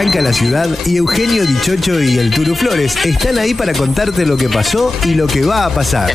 arranca la ciudad y Eugenio Dichocho y el Turu Flores están ahí para contarte lo que pasó y lo que va a pasar.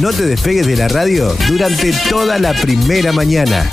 No te despegues de la radio durante toda la primera mañana.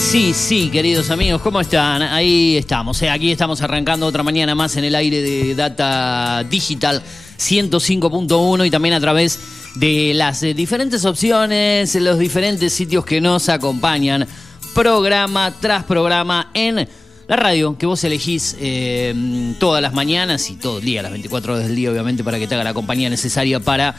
sí, sí, queridos amigos, ¿cómo están? Ahí estamos, eh, aquí estamos arrancando otra mañana más en el aire de Data Digital 105.1 y también a través de las eh, diferentes opciones, los diferentes sitios que nos acompañan, programa tras programa en la radio que vos elegís eh, todas las mañanas y todo el día, las 24 horas del día, obviamente, para que te haga la compañía necesaria para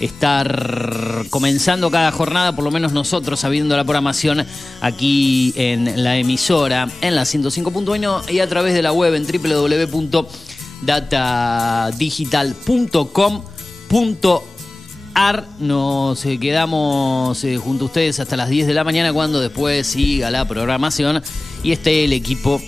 estar comenzando cada jornada, por lo menos nosotros, sabiendo la programación aquí en la emisora, en la 105.1 y a través de la web en www.datadigital.com.ar. Nos eh, quedamos eh, junto a ustedes hasta las 10 de la mañana cuando después siga la programación y esté el equipo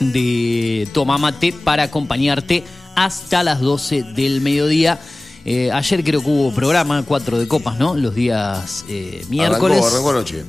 de Tomamate para acompañarte hasta las 12 del mediodía. Eh, ayer creo que hubo programa, cuatro de copas, ¿no? Los días eh, miércoles. Arrancó, arrancó anoche.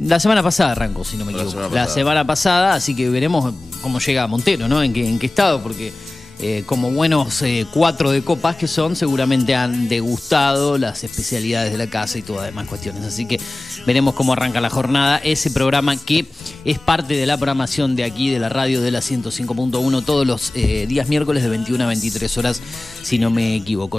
La semana pasada arrancó, si no me equivoco. La semana pasada, así que veremos cómo llega Montero, ¿no? En qué, en qué estado, porque eh, como buenos eh, cuatro de copas que son, seguramente han degustado las especialidades de la casa y todas demás cuestiones. Así que veremos cómo arranca la jornada. Ese programa que es parte de la programación de aquí, de la radio de la 105.1, todos los eh, días miércoles de 21 a 23 horas, si no me equivoco.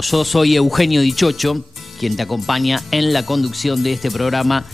Yo soy Eugenio Dichocho, quien te acompaña en la conducción de este programa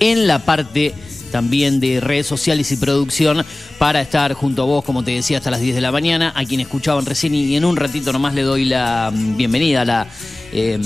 en la parte también de redes sociales y producción para estar junto a vos, como te decía, hasta las 10 de la mañana. A quien escuchaban recién y en un ratito nomás le doy la mm, bienvenida, la em,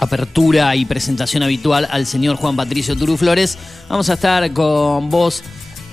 apertura y presentación habitual al señor Juan Patricio Turu Flores. Vamos a estar con vos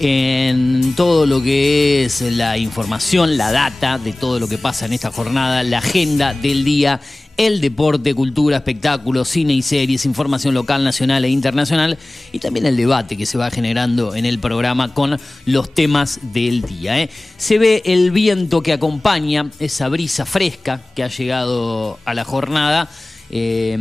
en todo lo que es la información, la data de todo lo que pasa en esta jornada, la agenda del día el deporte, cultura, espectáculos, cine y series, información local, nacional e internacional y también el debate que se va generando en el programa con los temas del día. ¿eh? Se ve el viento que acompaña esa brisa fresca que ha llegado a la jornada. Eh,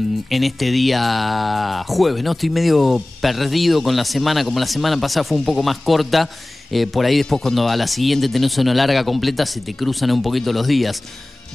en este día jueves, ¿no? Estoy medio perdido con la semana, como la semana pasada fue un poco más corta, eh, por ahí después cuando a la siguiente tenés una larga completa se te cruzan un poquito los días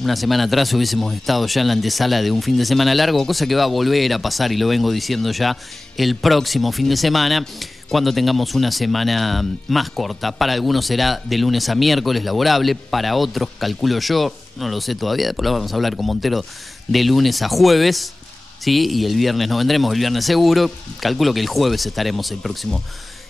una semana atrás hubiésemos estado ya en la antesala de un fin de semana largo, cosa que va a volver a pasar y lo vengo diciendo ya el próximo fin de semana, cuando tengamos una semana más corta. Para algunos será de lunes a miércoles laborable, para otros, calculo yo, no lo sé todavía, después lo vamos a hablar con Montero, de lunes a jueves, ¿sí? Y el viernes no vendremos, el viernes seguro, calculo que el jueves estaremos el próximo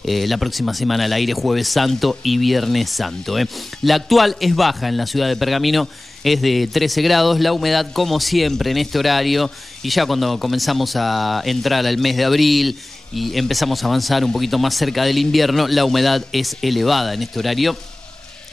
eh, la próxima semana al aire, jueves santo y viernes santo. ¿eh? La actual es baja en la ciudad de Pergamino, es de 13 grados, la humedad como siempre en este horario y ya cuando comenzamos a entrar al mes de abril y empezamos a avanzar un poquito más cerca del invierno, la humedad es elevada en este horario,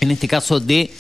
en este caso de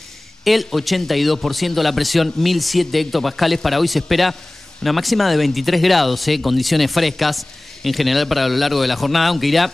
el 82%, la presión 1007 hectopascales, para hoy se espera una máxima de 23 grados, ¿eh? condiciones frescas en general para lo largo de la jornada, aunque irá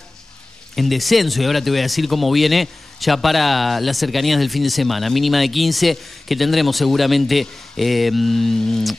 en descenso y ahora te voy a decir cómo viene ya para las cercanías del fin de semana. Mínima de 15 que tendremos seguramente, eh,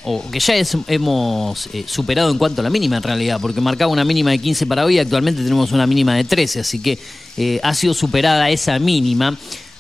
o que ya hemos eh, superado en cuanto a la mínima en realidad, porque marcaba una mínima de 15 para hoy, actualmente tenemos una mínima de 13, así que eh, ha sido superada esa mínima.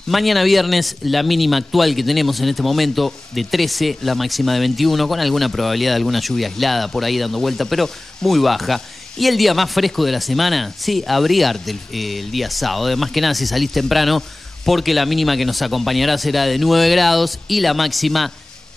Mañana viernes la mínima actual que tenemos en este momento de 13, la máxima de 21, con alguna probabilidad de alguna lluvia aislada por ahí dando vuelta, pero muy baja. Y el día más fresco de la semana, sí, abrigarte el, día sábado. Además que nada, si salís temprano, porque la mínima que nos acompañará será de 9 grados y la máxima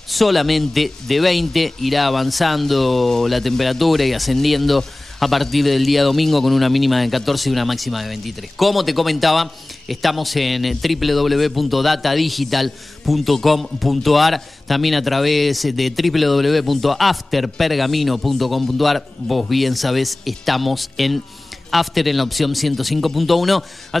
solamente de 20. Irá avanzando la temperatura y ascendiendo a partir del día domingo con una mínima de 14 y una máxima de 23. Como te comentaba, estamos en www.datadigital.com.ar, también a través de www.afterpergamino.com.ar. Vos bien sabés, estamos en After en la opción 105.1 a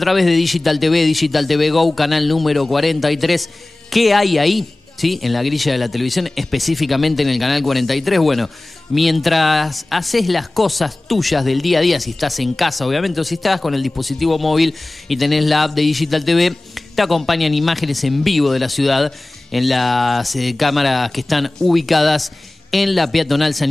través de Digital TV, Digital TV Go, canal número 43. ¿Qué hay ahí? ¿Sí? en la grilla de la televisión, específicamente en el canal 43. Bueno, mientras haces las cosas tuyas del día a día, si estás en casa, obviamente, o si estás con el dispositivo móvil y tenés la app de Digital TV, te acompañan imágenes en vivo de la ciudad en las eh, cámaras que están ubicadas en la peatonal San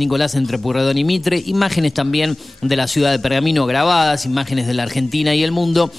Nicolás entre Purredón y Mitre, imágenes también de la ciudad de Pergamino grabadas, imágenes de la Argentina y el mundo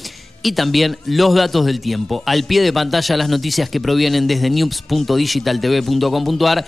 y también los datos del tiempo. Al pie de pantalla las noticias que provienen desde news.digitaltv.com.ar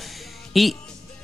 y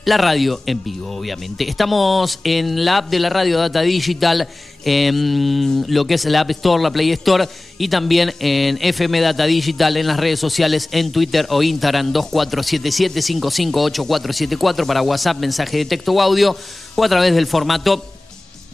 la radio en vivo, obviamente. Estamos en la app de la radio Data Digital, en lo que es la App Store, la Play Store, y también en FM Data Digital en las redes sociales, en Twitter o Instagram 2477-558474 para WhatsApp, mensaje de texto o audio, o a través del formato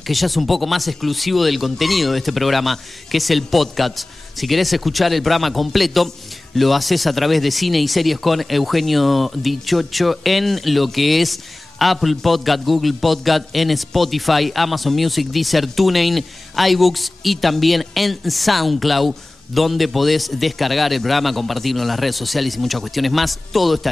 que ya es un poco más exclusivo del contenido de este programa, que es el podcast. Si querés escuchar el programa completo, lo haces a través de cine y series con Eugenio Dichocho en lo que es Apple Podcast, Google Podcast, en Spotify, Amazon Music, Deezer, TuneIn, iBooks y también en SoundCloud donde podés descargar el programa, compartirlo en las redes sociales y muchas cuestiones más. Todo está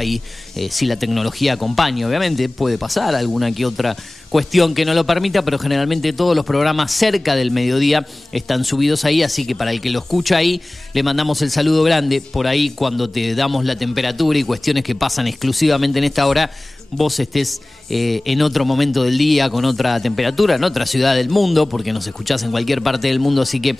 ahí. Eh, si la tecnología acompaña, obviamente, puede pasar alguna que otra cuestión que no lo permita, pero generalmente todos los programas cerca del mediodía están subidos ahí, así que para el que lo escucha ahí, le mandamos el saludo grande. Por ahí, cuando te damos la temperatura y cuestiones que pasan exclusivamente en esta hora, vos estés eh, en otro momento del día, con otra temperatura, en otra ciudad del mundo, porque nos escuchás en cualquier parte del mundo, así que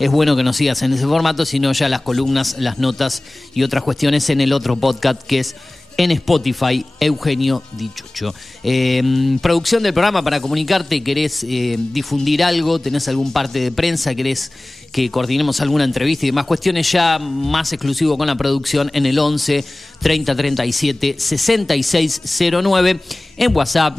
es bueno que nos sigas en ese formato, sino ya las columnas, las notas y otras cuestiones en el otro podcast que es en Spotify, Eugenio Dichucho. Eh, producción del programa para comunicarte, querés eh, difundir algo, tenés algún parte de prensa, querés que coordinemos alguna entrevista y demás cuestiones, ya más exclusivo con la producción en el 11 30 37 66 09. En WhatsApp,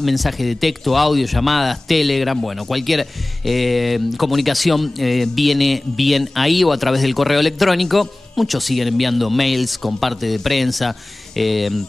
mensaje de texto, audio, llamadas, Telegram, bueno, cualquier eh, comunicación viene bien ahí o a través del correo electrónico. Muchos siguen enviando mails con parte de prensa. Eh,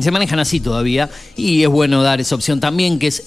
se manejan así todavía y es bueno dar esa opción también que es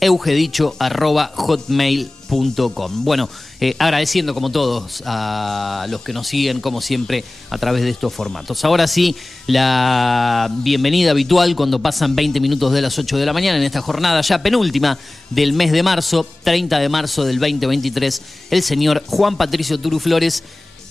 Bueno, eh, agradeciendo como todos a los que nos siguen como siempre a través de estos formatos. Ahora sí, la bienvenida habitual cuando pasan 20 minutos de las 8 de la mañana en esta jornada ya penúltima del mes de marzo, 30 de marzo del 2023, el señor Juan Patricio Turu Flores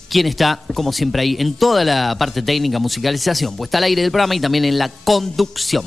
quien está, como siempre, ahí en toda la parte técnica, musicalización, puesta al aire del programa y también en la conducción.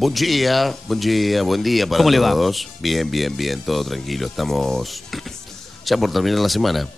Buen día, buen día, buen día para ¿Cómo le va? todos. Bien, bien, bien, todo tranquilo. Estamos ya por terminar la semana.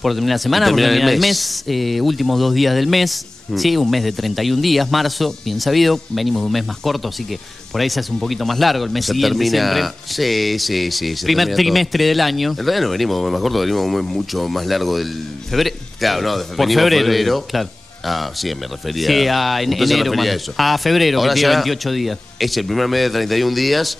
Por terminar la semana, por Terminar el mes. mes, eh, últimos dos días del mes, Mm. sí, un mes de 31 días, marzo, bien sabido, venimos de un mes más corto, así que por ahí se hace un poquito más largo el mes Se siguiente termina. siempre. Sí, sí, sí. Primer todo. trimestre del año, En realidad no venimos, me acuerdo, venimos un mes mucho más largo del. febrero. Claro, no, de- Por venimos febrero, claro. Ah, sí, me refería. Sí, a en- enero, refería a eso. a febrero, Ahora que tiene ya 28 días. Es el primer mes de 31 días,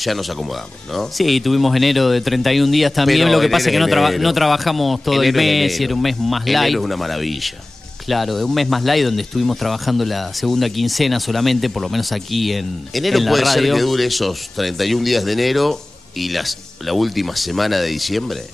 ya nos acomodamos, ¿no? Sí, tuvimos enero de 31 días también. Pero Lo que enero pasa es que no, es traba- enero. no trabajamos todo Enero el es mes y enero. era un mes más Enero light. es una maravilla. Claro, un mes más light donde estuvimos trabajando la segunda quincena solamente, por lo menos aquí en, Enero en la puede radio. ser que dure esos 31 días de enero y las, la última semana de diciembre.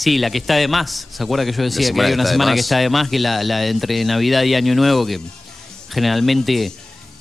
Sí, la que está de más. ¿Se acuerda que yo decía que hay que una semana que está de más que la, la entre Navidad y Año Nuevo, que generalmente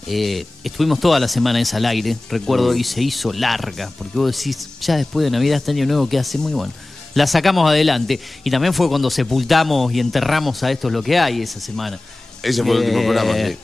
eh, estuvimos toda la semana esa al aire, recuerdo, Mm. y se hizo larga, porque vos decís, ya después de Navidad hasta Año Nuevo, ¿qué hace? Muy bueno. La sacamos adelante. Y también fue cuando sepultamos y enterramos a esto es lo que hay esa semana. Ese fue el último Eh, programa, sí.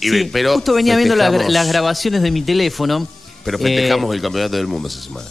Y sí, ve- pero justo venía viendo la las grabaciones de mi teléfono. Pero Eh, festejamos el campeonato del mundo esa semana.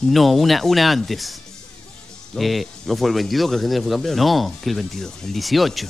no, una, una antes. ¿No? Eh, ¿No fue el 22 que Argentina fue campeón? No, que el 22, el 18.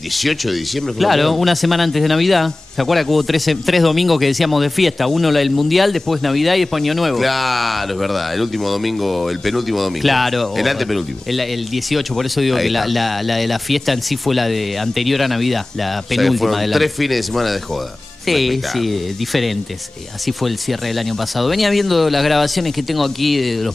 18 de diciembre Claro, campeón. una semana antes de Navidad. ¿Se acuerda que hubo tres, tres domingos que decíamos de fiesta? Uno la del Mundial, después Navidad y después Año Nuevo. Claro, es verdad. El último domingo, el penúltimo domingo. Claro. El antepenúltimo. El, el 18, por eso digo Ahí que la, la- la de la fiesta en sí fue la de anterior a Navidad, la O sea, que penúltima fueron del año. tres fines de semana de joda. Sí, sí, diferentes. Eh, Así fue el cierre del año pasado. Venía viendo las grabaciones que tengo aquí de los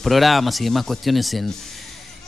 programas y demás cuestiones en,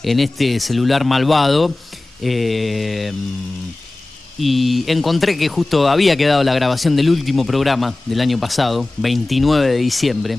en este celular malvado. eh, y encontré que justo había quedado la grabación del último programa del año pasado, 29 de diciembre.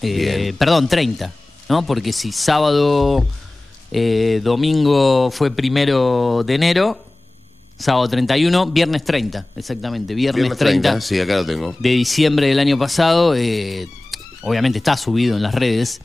Eh, perdón, 30, ¿no? Porque si sábado, eh, domingo fue primero de enero, sábado 31, viernes 30, exactamente, viernes, Viernes 30, 30, sí, acá lo tengo. de diciembre del año pasado, eh, obviamente está subido en las redes.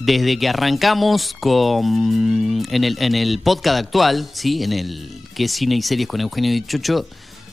Desde que arrancamos con en el, en el podcast actual, ¿sí? en el que es Cine y Series con Eugenio Dichocho,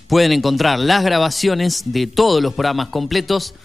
pueden encontrar las grabaciones de todos los programas completos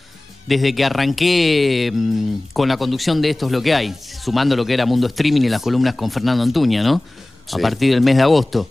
desde que arranqué mm, con la conducción de Esto es lo que hay, sumando lo que era Mundo Streaming y las columnas con Fernando Antuña, ¿no? A partir del mes de agosto.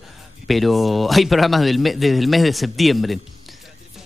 Pero hay programas del me- desde el mes de septiembre.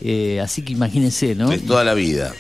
Eh, así que imagínense, ¿no? De toda la vida.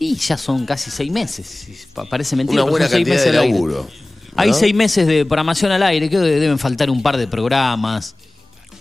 Y ya son casi seis meses. Pa- Parece mentira. Una pero buena seis meses de laburo. Hay seis meses de programación al aire, que deben faltar un par de programas.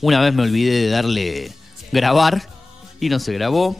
Una vez me olvidé de darle grabar y no se grabó.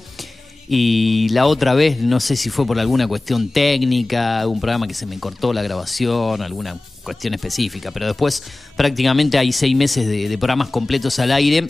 Y la otra vez, no sé si fue por alguna cuestión técnica, algún programa que se me cortó la grabación, alguna cuestión específica. Pero después prácticamente hay seis meses de, de programas completos al aire,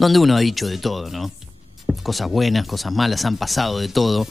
donde uno ha dicho de todo, ¿no? Cosas buenas, cosas malas, han pasado de todo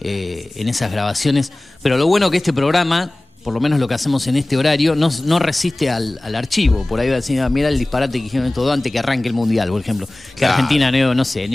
eh, en esas grabaciones. Pero lo bueno que este programa, por lo menos lo que hacemos en este horario, no, no resiste al, al archivo. Por ahí va a decir, ah, mira el disparate que dijeron todo antes que arranque el Mundial, por ejemplo. Que Claro. Argentina, no, no sé,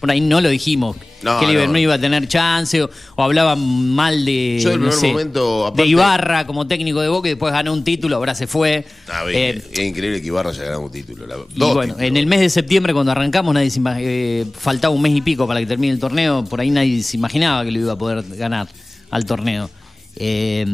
por ahí no lo dijimos. No, que no. iba a tener chance o, o hablaban mal de, Yo el no sé, momento, aparte- de Ibarra como técnico de Boca y después ganó un título, ahora se fue. Ah, Eh, es increíble que Ibarra haya ganado un título. la- y bueno, títulos. en el mes de septiembre cuando arrancamos nadie se eh, faltaba un mes y pico para que termine el torneo, por ahí nadie se imaginaba que lo iba a poder ganar al torneo. Eh,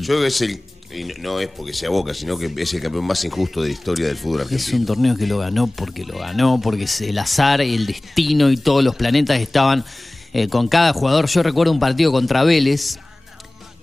Yo creo que es el. Y no, no es porque sea Boca, sino que es el campeón más injusto de la historia del fútbol Es argentino. un torneo que lo ganó porque lo ganó, porque es el azar, el destino y todos los planetas estaban eh, con cada jugador. Yo recuerdo un partido contra Vélez,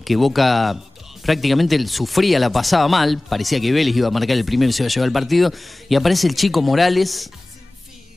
que Boca prácticamente sufría, la pasaba mal, parecía que Vélez iba a marcar el primero y se iba a llevar el partido, y aparece el chico Morales,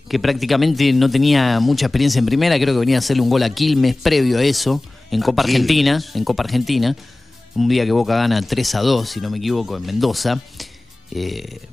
que prácticamente no tenía mucha experiencia en primera, creo que venía a hacerle un gol a Quilmes previo a eso, en Copa Quilmes. Argentina, en Copa Argentina, un día que Boca gana 3 a 2, si no me equivoco, en Mendoza. Eh,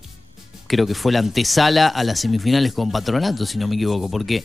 creo que fue la antesala a las semifinales con Patronato, si no me equivoco, porque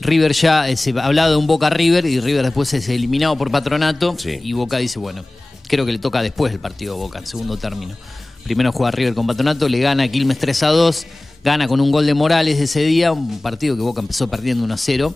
River ya eh, se hablaba de un Boca River y River después es eliminado por Patronato Sí. y Boca dice, bueno, creo que le toca después el partido a Boca, en segundo término. Primero juega River con Patronato, le gana a Quilmes 3 a 2, gana con un gol de Morales ese día, un partido que Boca empezó perdiendo 1 a 0.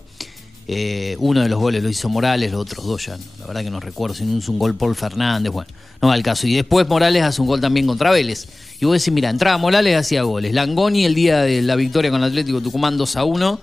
Eh, uno de los goles lo hizo Morales, los otros dos ya, no, la verdad que no recuerdo, si no es un gol Paul Fernández, bueno, no va al caso. Y después Morales hace un gol también contra Vélez. Y vos decís, mira, entraba Morales, hacía goles. Langoni el día de la victoria con Atlético Tucumán 2 a 1,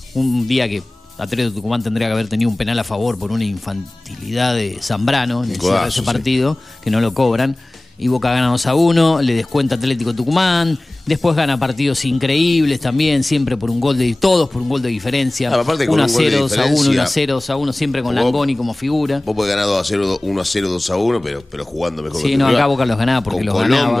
un día que Atlético Tucumán tendría que haber tenido un penal a favor por una infantilidad de Zambrano en el de ese sí. partido, que no lo cobran. Y Boca gana 2 a 1, le descuenta Atlético Tucumán, después gana partidos increíbles también, siempre por un gol de todos por un gol de diferencia. Ah, aparte con 1 a un gol de 0, 2 a 1, 1 a diferencia. 0, 2 a 1, siempre con Vos- Langoni como figura. Vos podés ganar 2 a 0, 1 a 0, 2 a 1, pero, pero jugando mejor. Sí, que no, acá Boca los ganaba porque Con los Colón, ganaba. me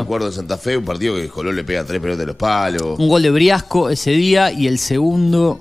acuerdo en Santa Fe, un partido que Colón le pega tres pelotas de los palos. Un gol de Briasco ese día y el segundo.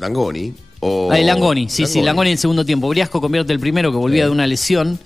Langoni. O... Ah, el Langoni, sí, sí, Langoni en el segundo tiempo. Briasco convierte el primero que volvía de una lesión.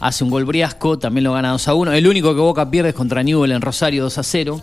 Hace un gol Briasco, también lo gana 2 a 1. El único que Boca pierde es contra Newell en Rosario 2 a 0,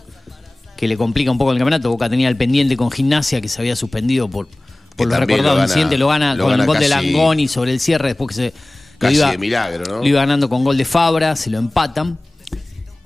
que le complica un poco el campeonato. Boca tenía el pendiente con Gimnasia que se había suspendido por, por lo recordado incidente. Lo gana lo con gana el gol de Langoni sobre el cierre después que se. Casi de milagro, ¿no? Lo iba ganando con gol de Fabra, se lo empatan.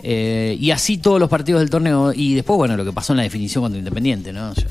Eh, y así todos los partidos del torneo. Y después, bueno, lo que pasó en la definición contra Independiente, ¿no? O sea,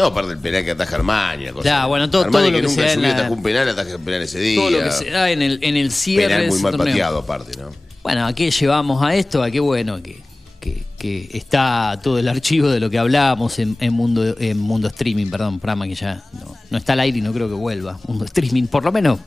No, aparte el penal que ataja Armani. cosa. Bueno, todo- Armani todo lo que que nunca se da en su en la- atajó un penal, ataja el penal ese día. todo lo que se da en el, en el cierre. Penal muy mal torneo. pateado aparte, ¿no? Bueno, ¿a qué llevamos a esto? A qué bueno que, que, que está todo el archivo de lo que hablábamos en, en mundo en mundo streaming, perdón, programa que ya no, no está al aire y no creo que vuelva. Mundo streaming, por lo menos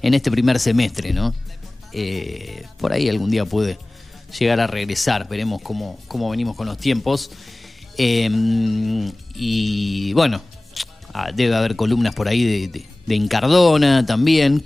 en este primer semestre, ¿no? Eh, por ahí algún día puede llegar a regresar, veremos cómo, cómo venimos con los tiempos. Eh, y bueno, ah, debe haber columnas por ahí de, de, de Incardona también.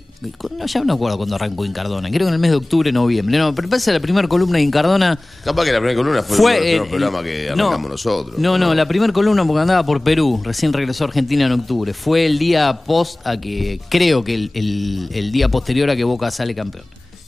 No, ya no acuerdo cuándo arrancó Incardona, creo que en el mes de octubre, noviembre. No, pero parece la primera columna de Incardona Capaz que la primera columna fue, fue de los eh, programas que no, arrancamos nosotros. No, no, la primera columna porque andaba por Perú, recién regresó a Argentina en octubre. Fue el día post a que, creo que el, el- el día posterior a que Boca sale campeón.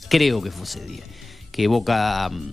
Creo que fue ese día. Que Boca mm,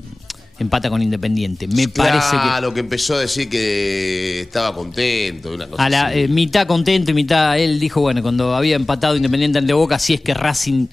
empata con Independiente. Me parece que. Claro, que empezó a decir que estaba contento. Una cosa A la eh, mitad contento y mitad él dijo, bueno, cuando había empatado Independiente ante Boca, si es que Racing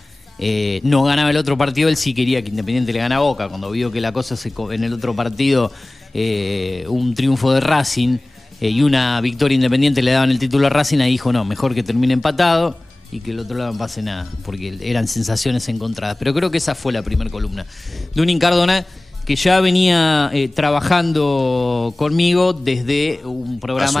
eh, no ganaba el otro partido, él sí quería que Independiente le gana a Boca. Cuando vio que la cosa se co- en el otro partido, eh, un triunfo de Racing y una victoria Independiente le daban el título a Racing, ahí dijo, no, mejor que termine empatado y que el otro lado no pase nada, porque eran sensaciones encontradas. Pero creo que esa fue la primera columna de un Incardona que ya venía eh, trabajando conmigo desde un programa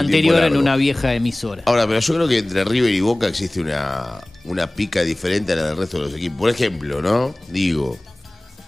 anterior en una vieja emisora. Ahora, pero yo creo que entre River y Boca existe una, una pica diferente a la del resto de los equipos. Por ejemplo, ¿no? Digo,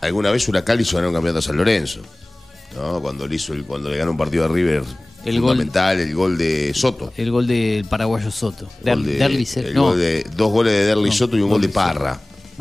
alguna vez Huracán hizo ganar un campeonato a San Lorenzo. ¿No? Cuando le hizo el, cuando le ganó un partido a River El gol- fundamental, el gol de Soto. El gol del paraguayo Soto. Gol de- Derlis, el no. gol de- dos goles de Derli No, Soto y un gol de gol Soto. Parra.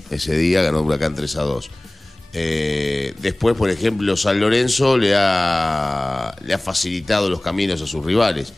Ese día ganó Huracán 3 a 2. Eh, después, por ejemplo, San Lorenzo le ha, le ha facilitado los caminos a sus rivales.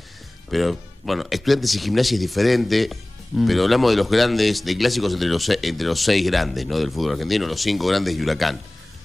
Pero, bueno, estudiantes y gimnasia es diferente. Mm. Pero hablamos de los grandes, de clásicos entre los, entre los seis grandes ¿no? del fútbol argentino, los cinco grandes y Huracán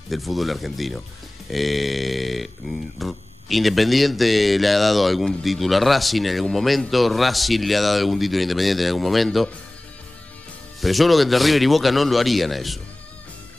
del fútbol argentino. Eh, Independiente le ha dado algún título a Racing en algún momento, Racing le ha dado algún título a Independiente en algún momento. Pero yo creo que entre River y Boca no lo harían a eso.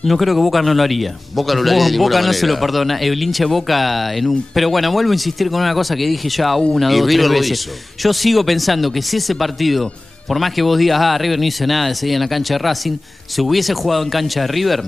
No creo que Boca no lo haría. Boca no lo haría de Boca no se lo perdona. El hincha de Boca en un. Pero bueno, vuelvo a insistir con una cosa que dije ya una, Y dos, River tres veces. Yo sigo pensando que si ese partido, por más que vos digas, ah, River no hizo nada ese día en la cancha de Racing, se hubiese jugado en cancha de River,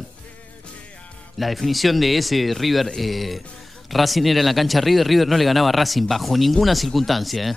la definición de ese River, eh, Racing era en la cancha de River, River no le ganaba a Racing bajo ninguna circunstancia, ¿eh?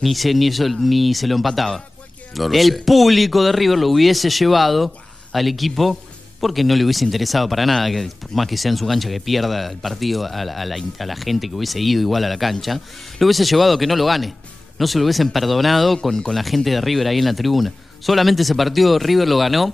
Ni se, ni, eso- ni se lo empataba. No lo el sé. público de River lo hubiese llevado al equipo porque no le hubiese interesado para nada, que por más que sea en su cancha que pierda el partido a la, a la- a la gente que hubiese ido igual a la cancha, lo hubiese llevado a que no lo gane. No se lo hubiesen perdonado con, con la gente de River ahí en la tribuna. Solamente ese partido River lo ganó.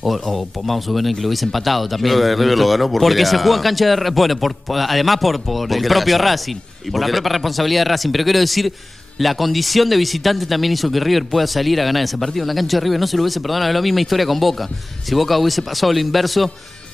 O, o vamos a suponer que lo hubiese empatado también. Creo que River lo ganó porque era- se jugó en cancha de Bueno, por, por- además por, por Porque el propio. Racing. Y Por la porque propia responsabilidad de Racing. Pero quiero decir, la condición de visitante también hizo que River pueda salir a ganar ese partido. En la cancha de River no se lo hubiese perdonado. Es la misma historia con Boca. Si Boca hubiese pasado lo inverso,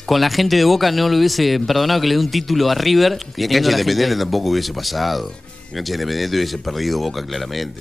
con la gente de Boca no le hubiese perdonado que le dé un título a River. Y en cancha gente independiente tampoco hubiese pasado. En cancha independiente hubiese perdido Boca claramente.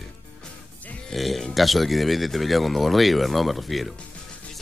Eh, en caso de que Independiente te peleara con, con River, ¿no? Me refiero.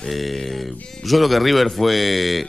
Eh, yo creo que River fue.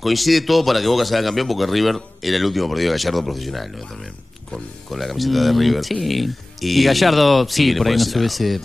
Coincide todo para que Boca sea campeón porque River era el último partido de Gallardo profesional, ¿no? También. Con, con la camiseta de Mm, River. Sí. Y- Y, Gallardo, sí, por ahí por no se hubiese.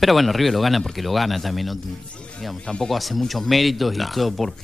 Pero bueno, River lo gana porque lo gana también. ¿no? Digamos, tampoco hace muchos méritos y todo por.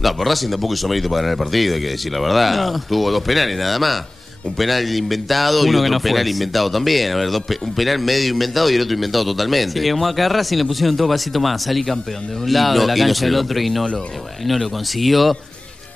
No, pero Racing tampoco hizo mérito para ganar el partido, hay que decir la verdad. No. Tuvo dos penales nada más. Un penal inventado y Uno otro no fue. penal inventado también. A ver, dos pe- un penal medio inventado y el otro inventado totalmente. Sí, como acá a Racing le pusieron todo pasito más, salí campeón de un Y lado, de la cancha del otro y no lo, y no lo consiguió.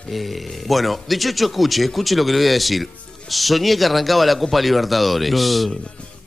Eh, Bueno, dicho hecho, escuche, escuche lo que le voy a decir. Soñé que arrancaba la Copa Libertadores. Eh.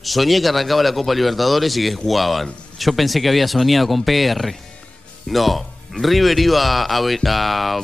Soñé que arrancaba la Copa Libertadores y que jugaban. yo pensé que había soñado con PR. No, River iba a, a,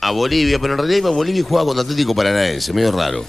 a Bolivia, pero en realidad iba a Bolivia y jugaba contra Atlético Paranaense, medio raro.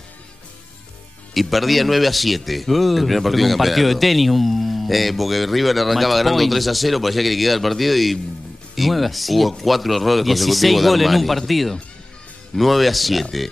Y perdía 9 a 7 Uh, el primer partido un partido de tenis, un Eh, porque River arrancaba Match ganando point. 3 a 0, parecía que le quedaba el partido y, y 9 a 7. hubo cuatro errores 16 consecutivos de goles en un partido. 9 a 7.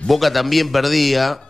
Boca también perdía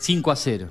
5 a 0.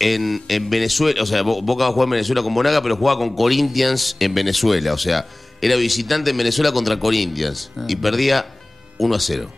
En, en Venezuela, o sea, Bo- Boca va a jugar en Venezuela con Monaga, pero jugaba con Corinthians en Venezuela, o sea, era visitante en Venezuela contra Corinthians y perdía 1 a 0.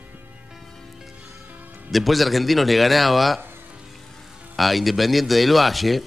Después Argentinos le ganaba a Independiente del Valle.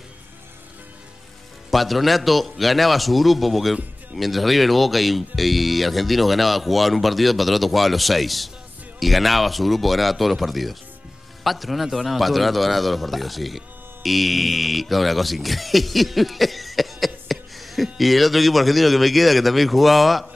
Patronato ganaba su grupo porque mientras River, Boca y, y Argentinos ganaban, jugaban un partido, Patronato jugaba los seis. Y ganaba su grupo, ganaba todos los partidos. Patronato ganaba Patronato todo. ganaba todos los partidos, sí. Y. no, una cosa increíble. y el otro equipo argentino que me queda, que también jugaba,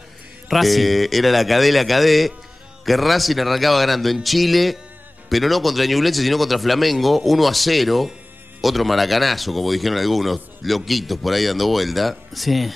Racing. eh, era la Cadé, la Cadé, que Racing arrancaba ganando en Chile, pero no contra Ñublense, sino contra Flamengo, 1 a 0. Otro maracanazo, como dijeron algunos loquitos por ahí dando vuelta. Sí.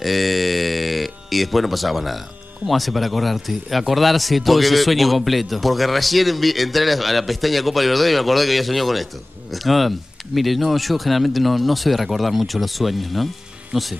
Eh, y después no pasaba más nada. ¿Cómo hace para acordarte? Acordarse de todo Porque ese me- sueño por- completo. Porque recién vi- entré a la, a la pestaña Copa Libertadores y me acordé que había soñado con esto. Ah, mire, no, yo generalmente no, no de recordar mucho los sueños, ¿no? No sé.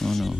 No, no.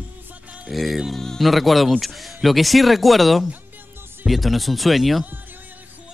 Eh, No recuerdo mucho. Lo que sí recuerdo, y esto no es un sueño,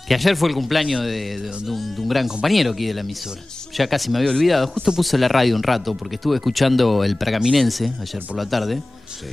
que ayer fue el cumpleaños de, de- de un, de un gran compañero aquí de la emisora. Ya casi me había olvidado. Justo puse la radio un rato porque estuve escuchando el Pergaminense ayer por la tarde. sí.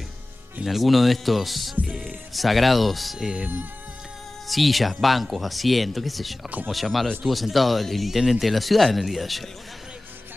En alguno de estos eh, sagrados eh, sillas, bancos, asientos, qué sé yo, como llamarlo. Estuvo sentado el, el intendente de la ciudad en el día de ayer.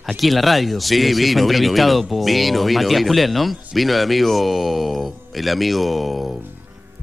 Aquí en la radio. Sí, Fue vino, entrevistado vino, por vino, vino, Matías. Julen, ¿no? Vino el amigo, el amigo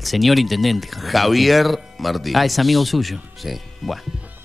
El señor intendente. Javier Martínez. Ah, es amigo suyo. Sí, Bueno,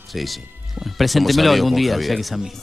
sí, sí. bueno, preséntemelo algún día, Javier. ya que es amigo.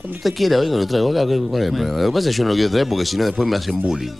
Cuando usted quiera, venga, lo traigo acá. ¿Cuál es el problema? Lo que pasa es que yo no lo quiero traer porque si no después me hacen bullying.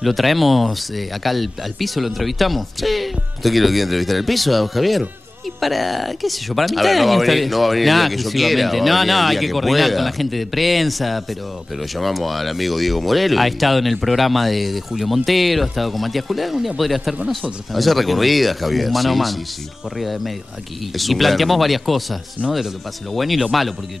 Lo traemos eh, acá al, al piso, lo entrevistamos. ¿Usted quiere, quiere entrevistar el piso a Javier? Y para, qué sé yo, para ver, de no va a venir- no va a venir el día que yo quiera, a No, no, hay que que coordinar pueda. con la gente de prensa, pero Pero llamamos al amigo Diego Morelo. ha y estado en el programa de, de Julio Montero, ha estado con Matías Julián, algún día podría estar con nosotros también. Hace recorridas, Javier, Un Mano a sí, mano, sí, sí. corrida de medio aquí. Y, un planteamos gran- varias cosas, ¿no? De lo que pasa, lo bueno y lo malo, porque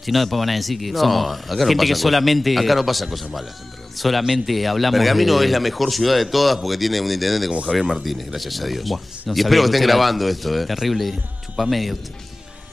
si no después van a decir que No, somos acá no gente pasa que cosa- solamente, Acá no pasan cosas malas en Pergamino. solamente hablamos Pergamino de- es la mejor ciudad de todas porque tiene un intendente como Javier Martínez, gracias a Dios. Buah, no y espero que estén grabando esto, ¿eh? Terrible chupamedio usted.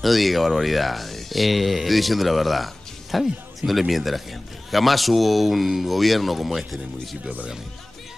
No diga barbaridades. Eh, Estoy diciendo la verdad. Está bien. sí. No le miente a la gente. Jamás hubo un gobierno como este en el municipio de Pergamino.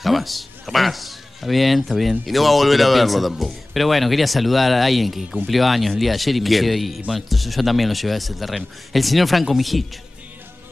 Jamás. Jamás. Está bien, está bien. Y no va a volver a lo verlo tampoco. Pero bueno, quería saludar a alguien que cumplió años el día de ayer y me ¿Quién? llevé, y, y bueno, entonces yo también lo llevé a ese terreno. El señor Franco Mijich.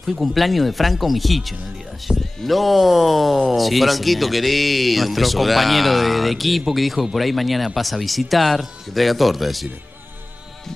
Fue el cumpleaños de Franco Mijich en el día de ayer. No, Sí, Franquito señor. querido, un Nuestro beso compañero de, equipo que dijo que por ahí mañana pasa a visitar. Que traiga torta, decir.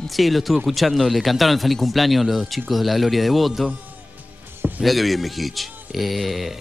Sí, lo estuve escuchando, le cantaron el feliz cumpleaños los chicos de la Gloria de Voto. Mirá que bien, mi Hitch. Eh,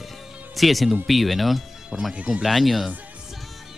sigue siendo un pibe, ¿no? Por más que cumpla años.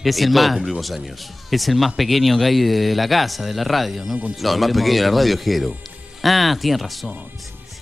Es Y el todos más cumplimos años. es el más pequeño que hay de la casa, de la radio, ¿no? Con No, el más pequeño de la radio es Jero. Ah, tiene razón. Sí, sí, sí.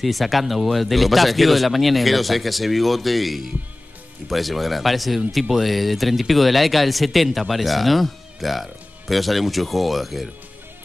Sí, sacando del Lo staff Jero- de la mañana. Jero sabés que hace bigote y, y parece más grande. Parece un tipo de, treinta y pico de la década del 70, parece, claro, ¿no? Claro. Pero sale mucho de joda, Jero.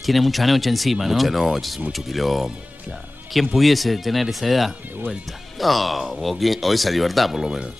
Tiene mucha noche encima, ¿no? Mucha noche, mucho quilombo. Claro. ¿Quién pudiese tener esa edad de vuelta? No, o, quién- o esa libertad por lo menos.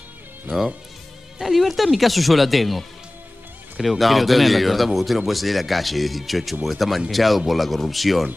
¿No? La libertad en mi caso yo la tengo. Creo, No, creo usted no tenerla tiene libertad porque usted no puede salir a la calle decir chocho, porque está manchado por la corrupción.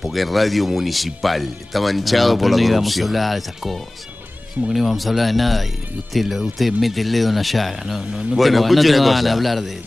Porque es radio municipal. Está manchado No, por la no íbamos a corrupción. hablar de esas cosas. Dijimos que no íbamos a hablar de nada y usted, usted mete el dedo en la llaga. No, no, no Bueno, tengo, tengo de cosa. hablar de, de-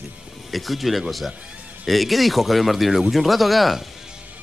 Escuche una cosa. Eh, ¿Qué dijo Javier Martínez? ¿Lo escuché un rato acá?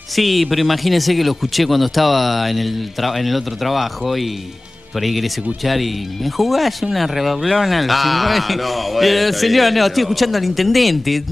Sí, pero imagínese que lo escuché cuando estaba en el, tra- en el otro trabajo y por ahí querés escuchar y me jugás una redoblona. a los Ah, cincuenta". no, bueno, Eh, está Señora, bien, no, estoy no. escuchando al intendente.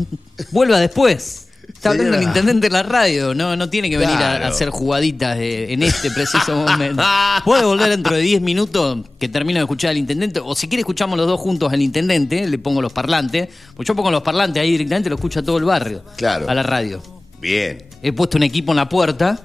Vuelva después. Está hablando el Señora. intendente en la radio, no, no tiene que venir a- hacer jugaditas de- en este preciso momento. Puede volver dentro de 10 minutos que termino de escuchar al intendente, o si quiere escuchamos los dos juntos al intendente, le pongo los parlantes, pues yo pongo los parlantes ahí directamente, lo escucha todo el barrio, Claro. a la radio. Bien. He puesto un equipo en la puerta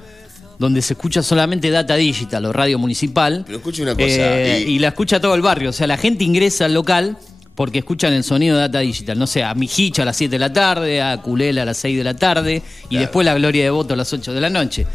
donde se escucha solamente data digital o radio municipal. Pero escuche una cosa, Eh, y- y... la escucha todo el barrio. O sea, la gente ingresa al local porque escuchan el sonido de data digital. No sé, a Mijicha a las 7 de la tarde, a Culela a las 6 de la tarde y Claro. después la Gloria de Voto a las 8 de la noche.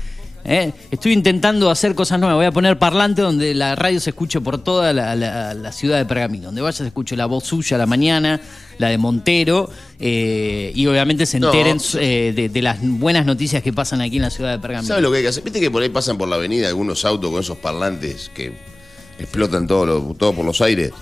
¿Eh? Estoy intentando hacer cosas nuevas. Voy a poner parlante donde la radio se escuche por toda la, la- la ciudad de Pergamino. Donde vaya se escuche la voz suya a la mañana, la de Montero, eh, y obviamente se No. enteren eh, de, de las buenas noticias que pasan aquí en la ciudad de Pergamino. ¿Sabes lo que hay que hacer? Viste que por ahí pasan por la avenida algunos autos con esos parlantes que explotan todo, lo- todo por los aires.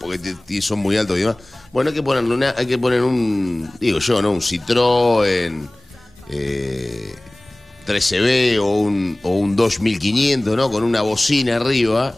Porque te- te- son muy altos y demás. Bueno, hay que ponerle una, hay que poner un, digo yo, ¿no? Un Citroën eh, 13B o un, o un Dodge 1500, ¿no? Con una bocina arriba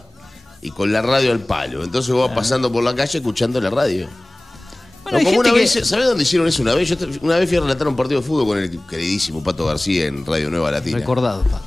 y con la radio al palo. Entonces vos vas pasando por la calle escuchando la radio. Bueno, No, como que- ¿sabés dónde hicieron eso una vez? Yo una vez fui a relatar un partido de fútbol con el queridísimo Pato García en Radio Nueva Latina. recordado, Pato.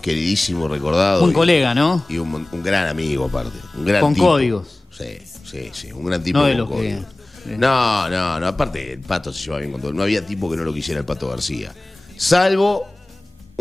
Queridísimo, recordado. Un y- colega, ¿no? Y un, un gran amigo aparte. Un gran Con tipo. códigos. Sí, sí, sí. Un gran tipo No de los códigos. No, no, no. Aparte, el pato se lleva bien con todo. No había tipo que no lo quisiera el pato García. Salvo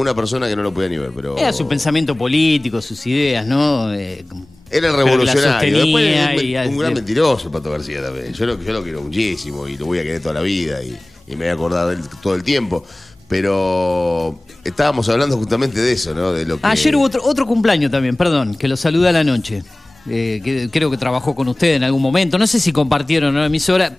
una persona que no lo podía ni ver, pero. Era su pensamiento político, sus ideas, ¿no? Eh, Era revolucionario. Después y- un gran mentiroso el Pato García también. Yo lo, yo lo quiero muchísimo y lo voy a querer toda la vida y, y me voy a acordar de él todo el tiempo. Pero estábamos hablando justamente de eso, ¿no? De lo que... Ayer hubo otro, otro cumpleaños también, perdón, que lo saludé a la noche. Eh, que creo que trabajó con usted en algún momento. No sé si compartieron una emisora,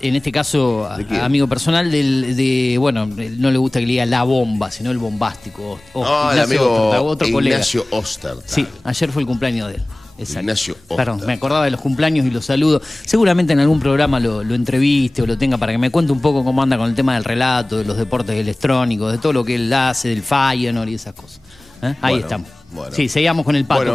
en este caso, amigo personal, del, de, bueno, no le gusta que le diga la bomba, sino el bombástico. O- No, el Ignacio amigo Ostertag, otro colega. Ignacio Oster. Sí, ayer fue el cumpleaños de él. Exacto. Ignacio Oster. Perdón, me acordaba de los cumpleaños y los saludo. Seguramente en algún programa lo, lo entreviste o lo tenga para que me cuente un poco cómo anda con el tema del relato, de los deportes electrónicos, de todo lo que él hace, del Feyenoord y esas cosas. ¿Eh? Ahí Bueno, estamos. Bueno. Sí, seguíamos con el pato, Bueno,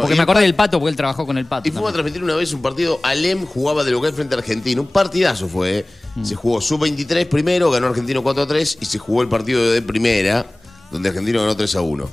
porque me acordé pa- del pato porque él trabajó con el pato. Y fuimos a transmitir una vez un partido. Alem jugaba de local frente a Argentina. Un partidazo fue. ¿eh? Mm. Se jugó sub-23 primero, ganó Argentino 4 a 3 y se jugó el partido de primera, donde Argentino ganó 3 a 1.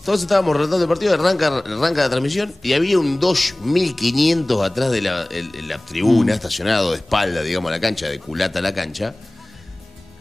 Entonces estábamos relatando el partido, arranca, arranca la transmisión y había un 2500 atrás de la, el- en la tribuna, Mm. estacionado de espalda, digamos, a la cancha, de culata a la cancha,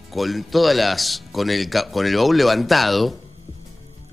con todas las. con el, con el baúl levantado,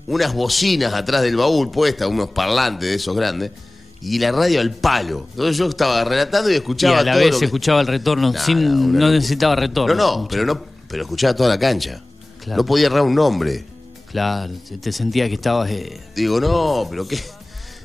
unas bocinas atrás del baúl puestas, unos parlantes de esos grandes, y la radio al palo. Entonces yo estaba relatando y Y escuchaba a la todo vez que- escuchaba el retorno, sin, no necesitaba retorno. No, no, pero no, pero escuchaba toda la cancha. Claro. No podía errar un nombre. Claro, te- sentía que estabas... eh, Digo, no, pero ¿qué,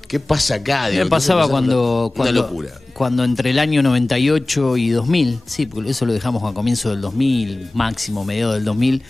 qué pasa acá? Digo, me pasaba cuando, Una, cuando, locura. cuando entre el año 98 y 2000, sí, porque eso lo dejamos a comienzo del 2000, máximo mediados del 2000,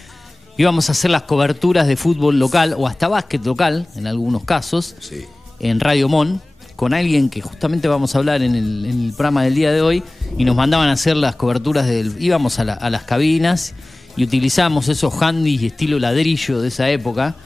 íbamos a hacer las coberturas de fútbol local o hasta básquet local, en algunos casos, Sí. en Radio Mon, con alguien que justamente vamos a hablar en el, en el programa del día de hoy y nos mandaban a hacer las coberturas del... íbamos a, la- a las cabinas y utilizábamos esos handys estilo ladrillo de esa época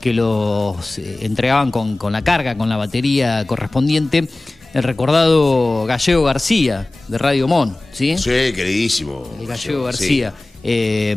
que los eh, entregaban con, con la carga, con la batería correspondiente. El recordado Gallego García de Radio Mon, ¿sí? Sí, queridísimo. El Gallego Sí. García. Eh,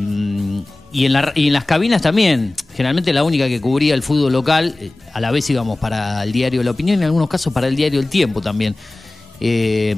y, en la- y en las cabinas también. Generalmente la única que cubría el fútbol local. eh, a la vez íbamos para el diario La Opinión, en algunos casos para el diario El Tiempo también. Eh,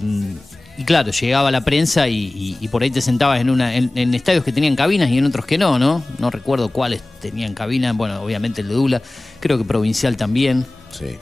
y claro, llegaba la prensa y, y- y por ahí te sentabas en, una, en, en estadios que tenían cabinas y en otros que no, ¿no? No recuerdo cuáles tenían cabina. Bueno, obviamente el de Dula. Creo que Provincial también Sí.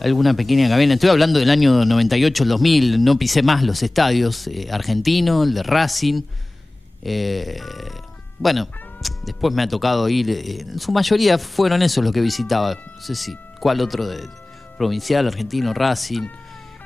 alguna pequeña cabina. Estoy hablando del año 98, el 2000, no pisé más los estadios. eh, argentino, el de Racing. eh, bueno, después me ha tocado ir. eh, en su mayoría fueron esos los que visitaba. No sé si, cuál otro de provincial, argentino, Racing.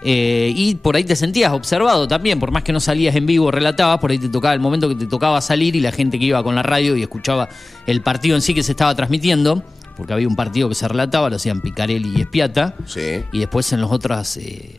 Eh, y por ahí te sentías observado también, por más que no salías en vivo, relatabas, por ahí te tocaba el momento que te tocaba salir y la gente que iba con la radio y escuchaba el partido en sí que se estaba transmitiendo, porque había un partido que se relataba, lo hacían Picarelli y Espiata, Sí. y después en los otros eh,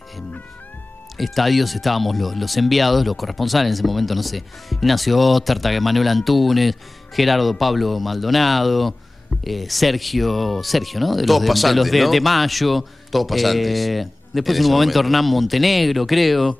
estadios estábamos lo- los, enviados, los corresponsales, en ese momento, no sé, Ignacio Ostertag, Manuel Antunes, Gerardo Pablo Maldonado, eh, Sergio, Sergio, ¿no? De Todos los de, de pasantes, los de, ¿no? de Mayo. Todos pasantes Eh, después en un momento, momento. Hernán Montenegro, creo.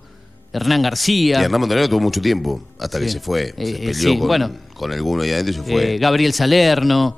Hernán Y García. Hernán Montenegro tuvo mucho tiempo hasta que se fue. Se Eh, eh, peleó sí, con, bueno. con alguno ahí adentro y se fue. Gabriel Salerno.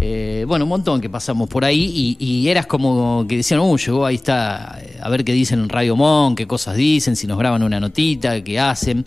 eh, bueno, un montón que pasamos por ahí y, y eras como que decían, uh, llegó, ahí está, a ver qué dicen en Radio Mon, qué cosas dicen, si nos graban una notita, qué hacen.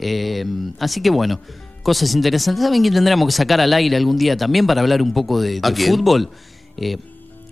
Eh, así que bueno, cosas interesantes. ¿Saben quién tendríamos que sacar al aire algún día también para hablar un poco de, fútbol? Eh,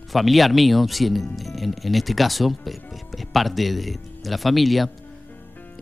familiar mío, sí, en, en- en este caso, es, es parte de, de la familia.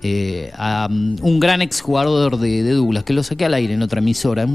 eh, a um, un gran exjugador de, de Douglas, que lo saqué al aire en otra emisora.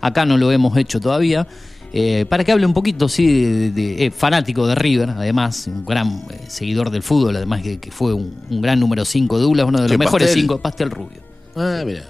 acá no lo hemos hecho todavía. eh, para que hable un poquito, sí, de, de- eh, fanático de River, además, un gran eh, seguidor del fútbol, además que, que fue un, un gran número 5 de Douglas, uno de los ¿Qué, mejores Pastel? 5, Pastel Rubio. Ah, mira.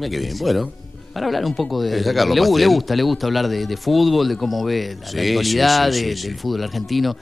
Mira qué bien. Bueno. Para hablar un poco de. Sacarlo, le, gusta, le gusta hablar de, de fútbol, de cómo ve la, actualidad sí, sí, de- sí, del fútbol argentino.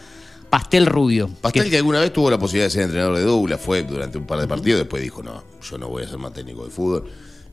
Pastel Rubio. Pastel que- que alguna vez tuvo la posibilidad de ser entrenador de Douglas, fue durante un par de partidos, después dijo, no, yo no voy a ser más técnico de fútbol,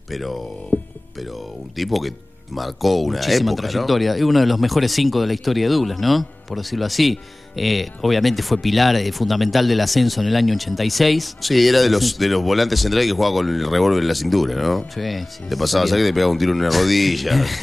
pero, pero un tipo que marcó una muchísima época, ¿no? trayectoria. Es uno de los mejores cinco de la historia de Douglas, ¿no? Por decirlo así. Eh, obviamente fue pilar eh, fundamental del ascenso en el año 86. Sí, era de los, de los volantes centrales que jugaba con el revólver en la cintura, ¿no? Sí, sí, Te pasaba a sí. salir y te pegaba un tiro en una rodilla.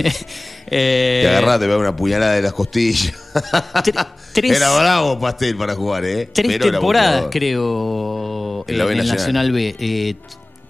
Eh, te agarraba, te pegaba una puñalada de las costillas. tres, Era bravo pastel para jugar, ¿eh? tres Pero temporadas, creo, En la B en Nacional. Nacional B.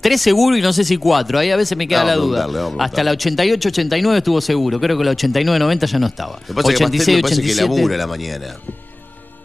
Tres seguro y no sé si cuatro. Ahí a veces me queda la duda. Hasta la 88-89 estuvo seguro. Creo que la 89-90 ya no estaba. Lo que pasa es que Pastel me parece que 87, labura a la mañana.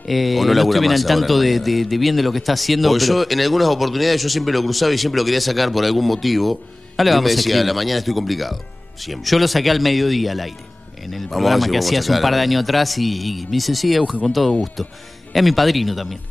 eh, o no no, labura estoy al tanto de, de- de bien de lo que está haciendo. Porque pero- yo en algunas oportunidades yo siempre lo cruzaba y siempre lo quería sacar por algún motivo. Y vamos me decía, a la mañana estoy complicado. Siempre. Yo lo saqué al mediodía al aire, en el Vamos programa que hacía hace un par de años atrás y, y me dice, sí, Euge, con todo gusto. Es mi padrino también.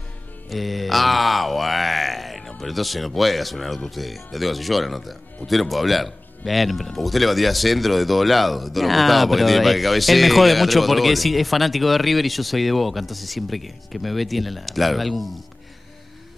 Eh, Ah, bueno, pero entonces no puede hacer una nota usted. La tengo que hacer yo la nota. Usted no puede hablar. bueno, pero- Porque usted le va a tirar centro de todos lados, de todos los Ah, costados, porque pero, tiene para que cabecee. él me jode mucho porque es, es fanático de River y yo soy de Boca, entonces siempre que, que me ve tiene la- Claro. algún,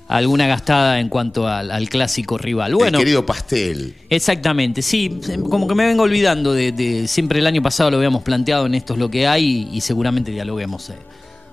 alguna gastada en cuanto al, al clásico rival. Bueno, El querido pastel. Exactamente, sí, como que me vengo olvidando de, de- siempre el año pasado lo habíamos planteado en esto es lo que hay y, y seguramente dialoguemos eh,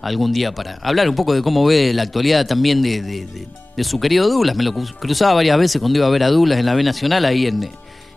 algún día para hablar un poco de cómo ve la actualidad también de, de- de- de su querido Douglas. Me lo cru- cruzaba varias veces cuando iba a ver a Douglas en la B Nacional ahí en,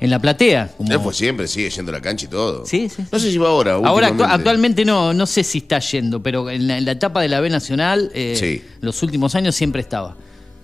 en la platea. como- Él fue siempre, sigue yendo a la cancha y todo. Sí, sí. No sé si va ahora. Ahora actualmente no, no sé si está yendo, pero en la, en la etapa de la B Nacional, eh, Sí. los últimos años siempre estaba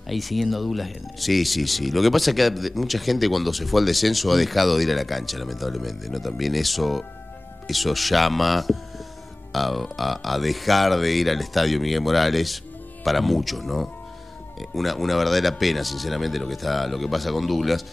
ahí siguiendo a Douglas. Sí, sí, sí. Lo que pasa es que mucha gente cuando se fue al descenso ha dejado de ir a la cancha, lamentablemente. ¿no? También eso, eso llama a, a- a dejar de ir al estadio Miguel Morales para muchos, ¿no? Eh, Una, una verdadera pena, sinceramente, lo que está, lo que pasa con Douglas.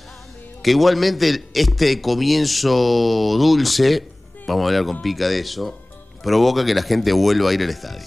Que igualmente este comienzo dulce, vamos a hablar con pica de eso, provoca que la gente vuelva a ir al estadio.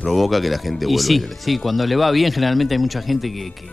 Provoca que la gente Y vuelva a sí, ir al estadio. sí, cuando le va bien, generalmente hay mucha gente que. que-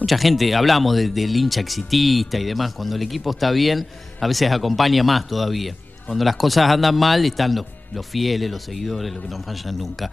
mucha gente, hablamos de- del hincha exitista y demás. Cuando el equipo está bien, a veces acompaña más todavía. Cuando las cosas andan mal, están los, los fieles, los seguidores, los que no fallan nunca.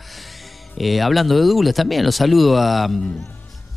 Eh, hablando de Douglas también, lo saludo a. mm,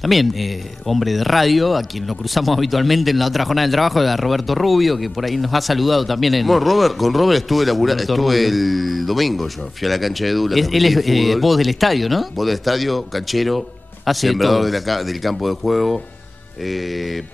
También, eh, hombre de radio, a quien lo cruzamos habitualmente en la otra jornada del trabajo, a Roberto Rubio, que por ahí nos ha saludado también en. Bueno, Robert, con Robert estuve laburando, estuve el domingo yo, fui a la cancha de Dula. Es- él es eh, voz del estadio, ¿no? Voz del estadio, canchero, Hace de sembrador de la del campo de juego,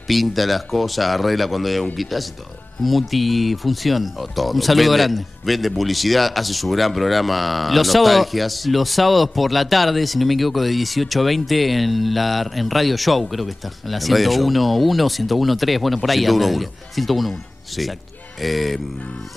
pinta las cosas, arregla cuando hay algún quita, hace todo. Multifunción. o todo. Un saludo Vende- grande. Vende publicidad, hace su gran programa Los sábados, Nostalgias. los sábados por la tarde, si no me equivoco, de 18 a 20 en, la, en Radio Show, creo que está. En la En Radio 101.1, 101.3, bueno, por ahí. anda, 101.1. 101.1. Sí. Exacto. Eh,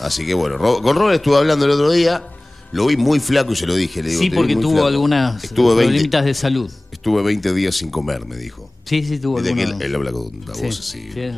así que bueno, con Robert estuve hablando el otro día, lo vi muy flaco y se lo dije. Le digo, Sí, "Te vi porque tuvo flaco". algunas Estuve 20, problemitas de salud. estuve 20 días sin comer, me dijo. Sí, sí, tuvo algunas. él, él habla con la Sí, voz así, sí.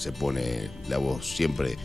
Se pone la voz siempre.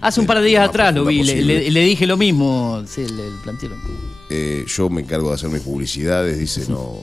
Hace un par de días atrás lo vi, le, posible. le- le dije lo mismo. Sí, le, le planteé lo mismo. Eh, yo me encargo de hacer mis publicidades, dice, no.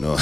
No.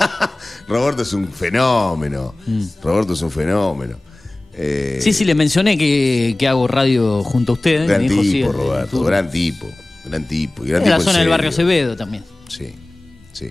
Roberto es un fenómeno. Roberto es un fenómeno. Eh, Mm. Sí, sí, le mencioné que, que hago radio junto a ustedes. Gran dijo, sí, tipo, en- en Roberto, gran tipo. Gran tipo. y gran Es la en zona del barrio Acevedo también. Sí, sí.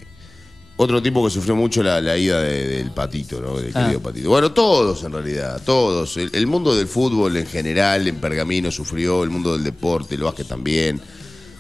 Otro tipo que sufrió mucho la, la ida de- del patito, ¿no? Del Ah. querido patito. Bueno, todos en realidad, todos. El, el mundo del fútbol en general, en Pergamino sufrió, el mundo del deporte, el básquet también.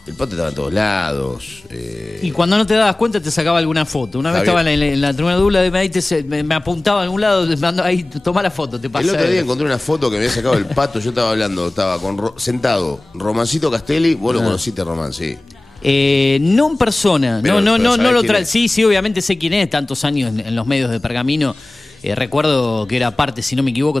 El pato estaba en todos lados. eh, Y cuando no te dabas cuenta te sacaba alguna foto. Una vez Está estaba en la, en la tribuna de Dula de Medite, se- me, me apuntaba a algún lado, me mandó ahí, toma la foto, te pasa. el otro día encontré una foto que me había sacado el pato, yo estaba hablando, estaba con Ro- sentado, Romancito Castelli, vos Ah. lo conociste, Román, sí. Eh, no en persona, Pero- no, no, no, no ¿sabés lo trae. Sí, sí, obviamente sé quién es, tantos años en, en los medios de Pergamino. Eh, recuerdo que era parte, si no me equivoco,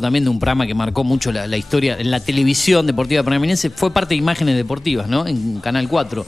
también de un programa que marcó mucho la, la historia en la televisión deportiva pergaminense. Fue parte de Imágenes Deportivas, ¿no? En Canal 4.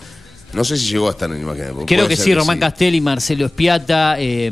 No sé si llegó a estar en imagen. Creo que sí, Román Castelli, Marcelo Espiata, eh,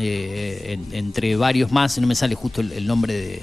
eh, en- entre varios más, no me sale justo el, el nombre de,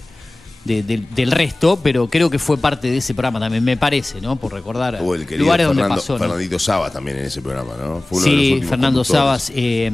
de- del- del resto, pero creo que fue parte de ese programa también, me parece, ¿no? Por recordar O el lugares donde pasó. ¿no? Fernandito Sabas también en ese programa, ¿no? Fue uno de los Sí, Fernando. Sabas. eh,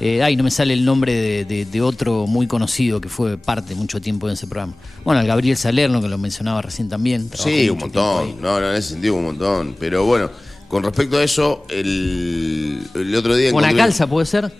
eh, ay, no me sale el nombre de, de- de otro muy conocido que fue parte mucho tiempo de ese programa. Bueno, el Gabriel Salerno, que lo mencionaba recién también. Sí, un montón. No, no, en ese sentido un montón. Pero bueno, con respecto a eso, el, el otro día encontré- Bonacalza, ¿puede ser?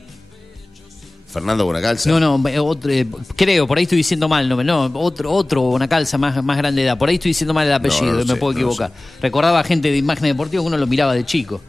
Fernando Bonacalza. No, no, otro, eh, creo, por ahí estoy diciendo mal nombre. No, otro, otro Bonacalza más, más grande de edad. Por ahí estoy diciendo mal el apellido, No, no me sé, puedo no equivocar. Recordaba gente de imagen deportiva que uno lo miraba de chico.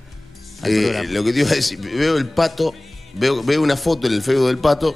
Eh, lo que te iba a decir, veo el pato, veo, veo una foto en el Facebook del pato,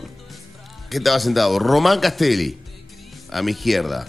que estaba sentado Román Castelli, a mi izquierda.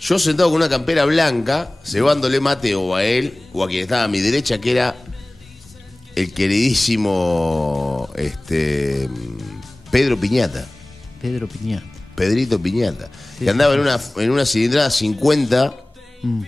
Yo sentado con una campera blanca, cebándole mate o a él, o a quien estaba a mi derecha, que era el queridísimo este, Pedro Piñata. Pedro Piñá. Pedrito Piñata, que andaba en una, en una cilindrada 50,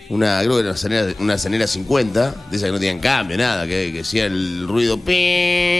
una, creo que era una cenera, una cenera 50, de esas que no tenían cambio, nada, que, que hacía el ruido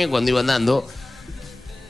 cuando iba andando,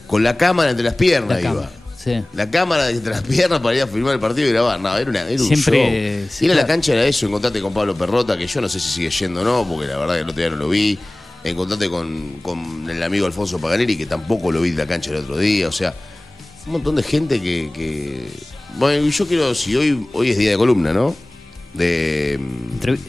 con la cámara entre las piernas La iba. cámara, sí. La cámara entre las piernas para ir a filmar el partido y grabar. No, era, una, era un Siempre, show. sí, ir a la cancha era eso, encontrarte con Pablo Perrota, que yo no sé si sigue yendo o no, porque la verdad que el otro día no lo vi. Encontrarte con, con el amigo Alfonso Paganelli, que tampoco lo vi de la cancha el otro día. O sea, un montón de gente que. que- Bueno, yo quiero, si hoy, hoy es día de columna, ¿no? De,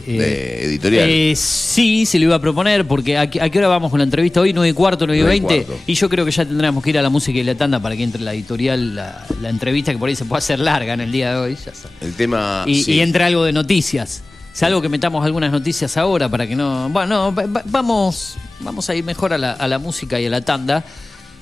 eh, editorial. Eh, sí, se lo iba a proponer, porque ¿a, a qué hora vamos con la entrevista hoy? 9 y cuarto, 9 y Nueve y 20. cuarto. Y yo creo que ya tendremos que ir a la música y la tanda para que entre la editorial, la, la entrevista, que por ahí se puede hacer larga en el día de hoy. Ya está. el tema. Y, sí. y entre algo de noticias. Salvo que metamos algunas noticias ahora para que no. Bueno, no, va- va- vamos, vamos a ir mejor a la, a la música y a la tanda.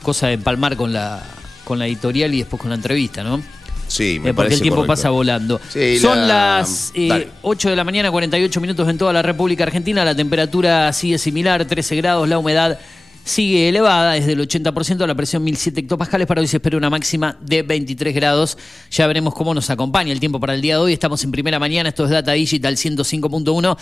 Cosa de empalmar con la, con la editorial y después con la entrevista, ¿no? Sí, me Eh, porque el tiempo correcto. pasa volando. Sí, Son la- las eh, Dale. 8 de la mañana, 48 minutos en toda la República Argentina. La temperatura sigue similar, 13 grados. La humedad sigue elevada, es del 80%. La presión 1007 hectopascales. Para hoy se espera una máxima de 23 grados. Ya veremos cómo nos acompaña el tiempo para el día de hoy. Estamos en primera mañana. Esto es Data Digital 105.1.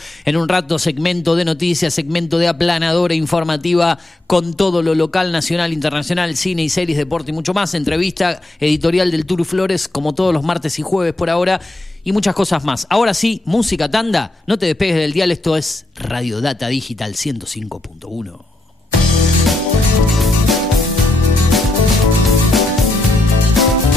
En un rato, segmento de noticias, segmento de aplanadora informativa con todo lo local, nacional, internacional, cine y series, deporte y mucho más. Entrevista editorial del Turu Flores, como todos los martes y jueves por ahora. Y muchas cosas más. Ahora sí, música tanda. No te despegues del dial. Esto es Radio Data Digital 105.1.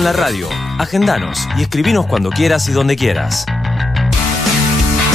con la radio, agendanos y escribinos cuando quieras y donde quieras.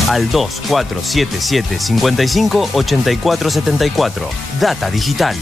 Al 2477 55 84 74. Data Digital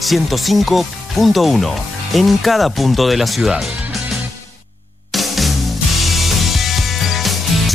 105.1 en cada punto de la ciudad.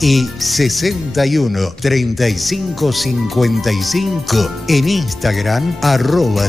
y 61 35 55 en Instagram arroba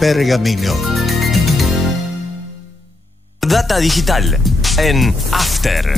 pergamino. Data digital en After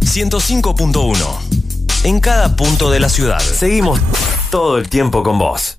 105.1. En cada punto de la ciudad. Seguimos todo el tiempo con vos.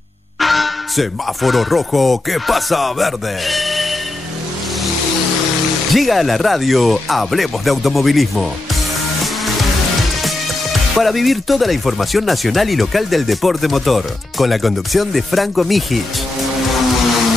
Semáforo rojo, ¿qué pasa verde? Llega a la radio, hablemos de automovilismo. Para vivir toda la información nacional y local del deporte motor, con la conducción de Franco Mijic.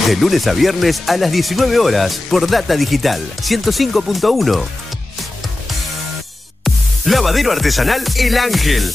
De lunes a viernes a las 19 horas por Data Digital 105.1. Lavadero artesanal El Ángel.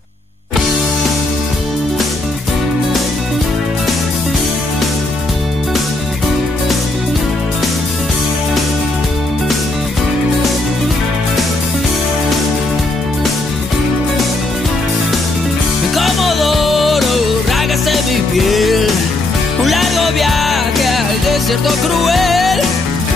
Un largo viaje al desierto cruel.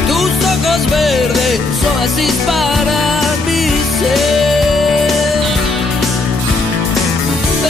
Tus ojos verdes, oasis para mi ser.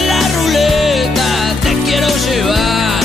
La ruleta te quiero llevar.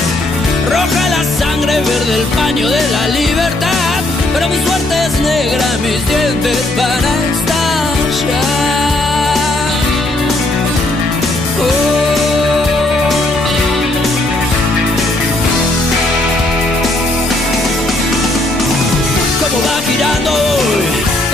Roja la sangre, verde el paño de la libertad. Pero mi suerte es negra, mis dientes van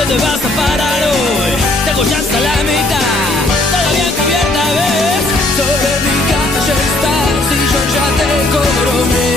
¿Dónde vas a parar hoy? Tengo ya hasta la mitad, toda bien cubierta, ¿ves? Sobre mi calle estás y yo ya te coroné.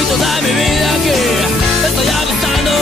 Y toda mi vida que estoy agotando,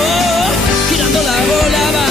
girando la bola va.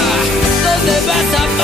¿Dónde vas a parar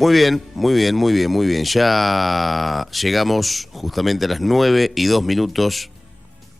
Muy bien, muy bien, muy bien, muy bien. Ya llegamos justamente a las 9 y 2 minutos.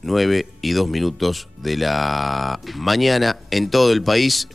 9 y 2 minutos de la mañana en todo el país.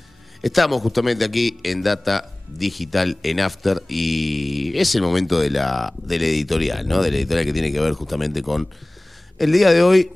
Estamos justamente aquí en Data Digital en After y es el momento de la, de la editorial, ¿no? De la editorial que tiene que ver justamente con el día de hoy.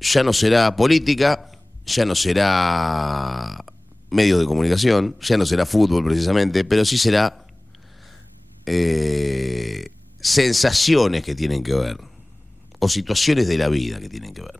Ya no será política, ya no será medios de comunicación, ya no será fútbol precisamente, pero sí será eh, sensaciones que tienen que ver, o situaciones de la vida que tienen que ver.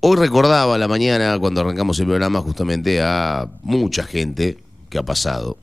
Hoy recordaba a la mañana, cuando arrancamos el programa, justamente a mucha gente que ha pasado.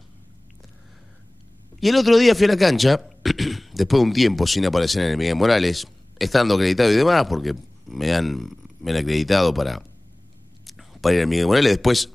Y el otro día fui a la cancha, después de un tiempo sin aparecer en el Miguel Morales, estando acreditado y demás, porque me han, me han acreditado para, para ir al Miguel Morales. Después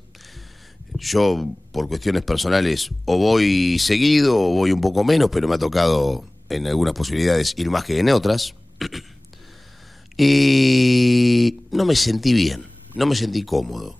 yo, por cuestiones personales, o voy seguido o voy un poco menos, pero me ha tocado en algunas posibilidades ir más que en otras. Y no me sentí bien, no me sentí cómodo,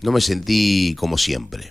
no me sentí como siempre.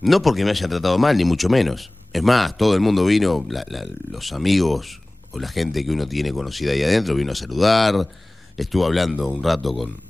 No porque me hayan tratado mal, ni mucho menos. Es más, todo el mundo vino, la- la- los amigos o la gente que uno tiene conocida ahí adentro, vino a saludar. Estuve hablando un rato con,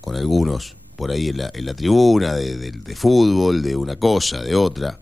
con algunos por ahí en la, en la tribuna, de, de- de fútbol, de una cosa, de otra.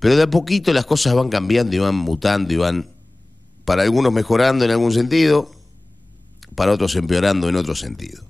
Pero de a poquito las cosas van cambiando y van mutando y van, para algunos mejorando en algún sentido, para otros empeorando en otro sentido.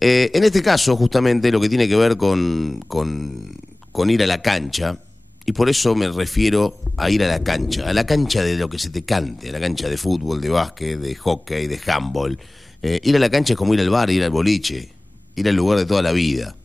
Eh, en este caso, justamente, lo que tiene que ver con, con, con ir a la cancha, y por eso me refiero a ir a la cancha, a la cancha de lo que se te cante, a la cancha de fútbol, de básquet, de hockey, de handball. Eh, ir a la cancha es como ir al bar, ir al boliche, ir al lugar de toda la vida.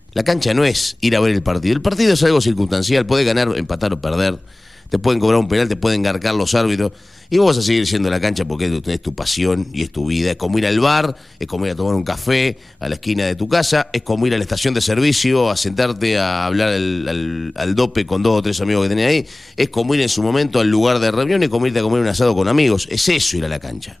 La cancha no es ir a ver el partido. El partido es algo circunstancial, puede ganar, empatar o perder. te pueden cobrar un penal, te pueden garcar los árbitros. Y vos vas a seguir yendo a la cancha porque es tu, es pasión y es tu vida. Es como ir al bar, es como ir a tomar un café a la esquina de tu casa, es como ir a la estación de servicio a sentarte a hablar al, al- dope con dos o tres amigos que tenés ahí. Es como ir en su momento al lugar de reunión y como irte a comer un asado con amigos. Es eso ir a la cancha.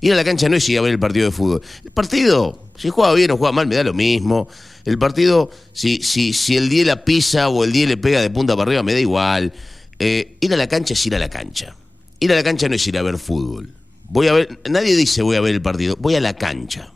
Ir a la cancha no es ir a ver el partido de fútbol. El partido, si juega bien o juega mal, me da lo mismo. El partido, si, si, si el 10 la pisa o el 10 le pega de punta para arriba, me da igual. Eh, ir a la cancha es ir a la cancha. Ir a la cancha no es ir a ver fútbol. Voy a ver, nadie dice voy a ver el partido, voy a la cancha,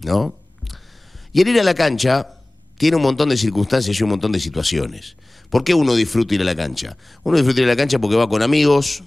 ¿no? Y el ir a la cancha tiene un montón de circunstancias y un montón de situaciones. ¿Por qué uno disfruta ir a la cancha? Uno disfruta ir a la cancha porque va con amigos,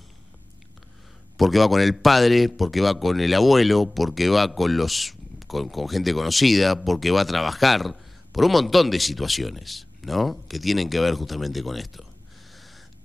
porque va con el padre, porque va con el abuelo, porque va con los con, gente conocida, porque va a trabajar, por un montón de situaciones, ¿no? Que tienen que ver justamente con esto.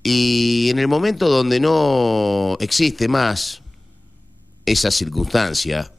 Y en el momento donde no existe más esa circunstancia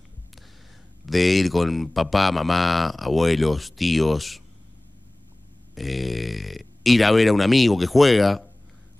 de ir con papá, mamá, abuelos, tíos, eh, ir a ver a un amigo que juega,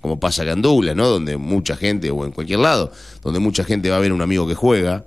como pasa acá en Douglas, ¿no? Donde mucha gente, o en cualquier lado, donde mucha gente va a ver a un amigo que juega.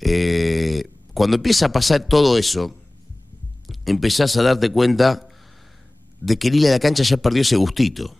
eh, cuando empieza a pasar todo eso, empezás a darte cuenta de que el ir a la cancha ya perdió ese gustito.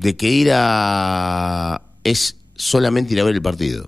De que ir a. es solamente ir a ver el partido.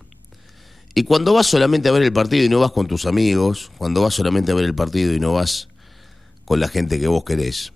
Y cuando vas solamente a ver el partido y no vas con tus amigos, cuando vas solamente a ver el partido y no vas con la gente que vos querés,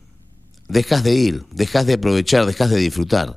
dejas de ir, dejas de aprovechar, dejas de disfrutar.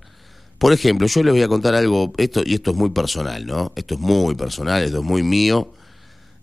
Por ejemplo, yo les voy a contar algo, esto, y esto es muy personal, ¿no? Esto es muy personal, esto es muy mío.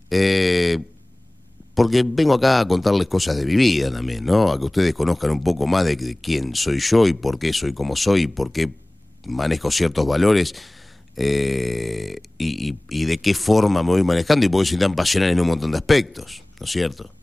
eh, porque vengo acá a contarles cosas de mi vida también, ¿no? A que ustedes conozcan un poco más de, quién soy yo y por qué soy como soy y por qué manejo ciertos valores eh, y, de qué forma me voy manejando y por qué soy tan pasional en un montón de aspectos, ¿no es cierto?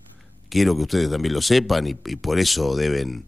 Quiero que ustedes también lo sepan y por eso deben,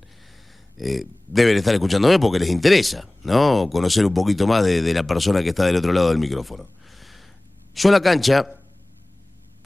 eh, deben estar escuchándome porque les interesa, ¿no? Conocer un poquito más de, la persona que está del otro lado del micrófono. Yo la cancha,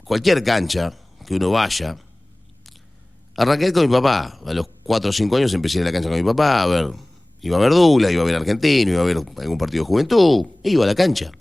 cualquier cancha que uno vaya, arranqué con mi papá. A los 4 o 5 años empecé a la cancha con mi papá, a ver, iba a ver Douglas, iba a ver Argentino, iba a ver algún partido de juventud, iba a la cancha.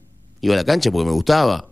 Iba a la cancha porque me gustaba,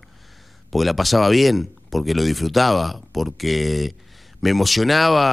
porque la pasaba bien, porque lo disfrutaba, porque me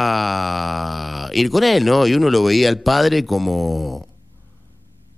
emocionaba ir con él, ¿no? Y uno lo veía al padre como,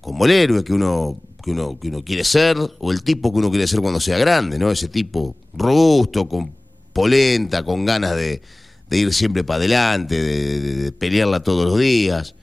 como el héroe que uno, que uno, que uno quiere ser, o el tipo que uno quiere ser cuando sea grande, ¿no? Ese tipo robusto, con polenta, con ganas de, de ir siempre para adelante, de, de- pelearla todos los días,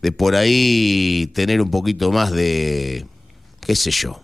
de por ahí tener un poquito más de, qué sé yo,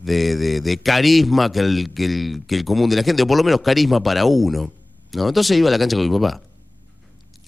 de, de- de carisma que el, que, el, que el común de la gente, o por lo menos carisma para uno. ¿No? Entonces iba a la cancha con mi papá.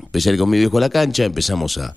Empecé a ir con mi viejo a la cancha, empezamos a,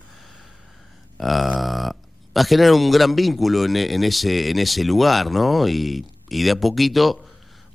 a, a generar un gran vínculo en, ese, en ese lugar, ¿no? Y, y de a poquito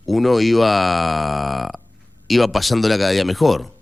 uno iba, iba pasándola cada día mejor.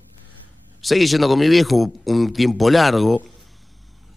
Seguí yendo con mi viejo un tiempo largo,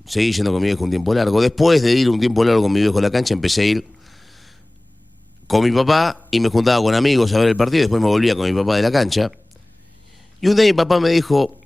seguí yendo con mi viejo un tiempo largo. Después de ir un tiempo largo con mi viejo a la cancha, empecé a ir con mi papá y me juntaba con amigos a ver el partido. Después me volvía con mi papá de la cancha. Y un día mi papá me dijo,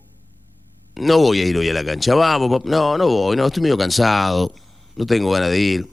no voy a ir hoy a la cancha, vamos, papá. no, no voy, no, estoy medio cansado, no tengo ganas de ir.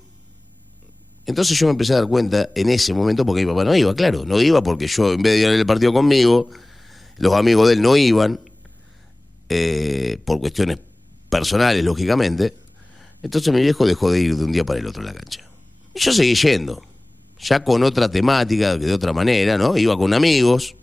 Entonces yo me empecé a dar cuenta en ese momento, porque mi papá no iba, claro, no iba porque yo en vez de ir al partido conmigo, los amigos de él no iban, eh, por cuestiones personales, lógicamente. Entonces mi viejo dejó de ir de un día para el otro a la cancha. Y yo seguí yendo, ya con otra temática, de otra manera, ¿no? Iba con amigos,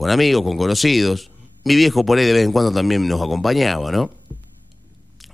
con amigos, con conocidos. Mi viejo por ahí de vez en cuando también nos acompañaba, ¿no?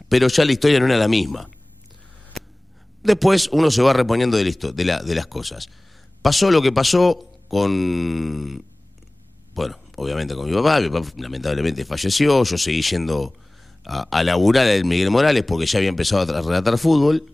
Pero ya la historia no era la misma. Después uno se va reponiendo de, la histo- de, la- de las cosas. Pasó lo que pasó con, bueno, obviamente con mi papá. Mi papá lamentablemente falleció. Yo seguí yendo a, a laburar en Miguel Morales porque ya había empezado a relatar fútbol.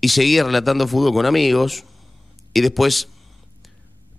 Y seguía relatando fútbol con amigos. Y después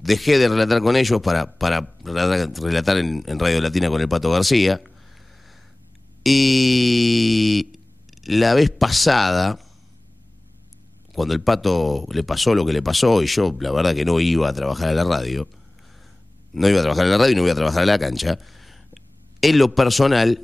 dejé de relatar con ellos para, para relatar, en, Radio Latina con el Pato García. Y la vez pasada, cuando el Pato le pasó lo que le pasó, y yo la verdad que no iba a trabajar a la radio, no iba a trabajar en la radio y no iba a trabajar a la cancha, en lo personal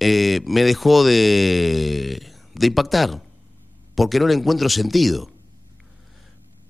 eh, me dejó de, de impactar, porque no le encuentro sentido.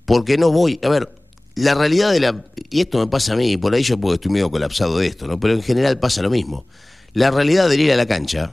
Porque no voy. A ver, la realidad de la. Y esto me pasa a mí, por ahí yo porque estoy medio colapsado de esto, ¿no? Pero en general pasa lo mismo. La realidad de ir a la cancha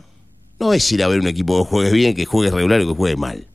no es ir a ver un equipo que juegue bien, que juegue regular o que juegue mal.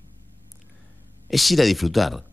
Es ir a disfrutar.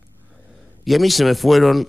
Y a mí se me fueron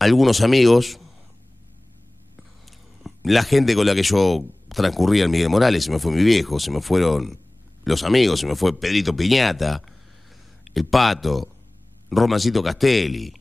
algunos amigos, la gente con la que yo transcurría en Miguel Morales, se me fue mi viejo, se me fueron los amigos, se me fue Pedrito Piñata, el Pato, Romancito Castelli,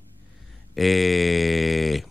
eh,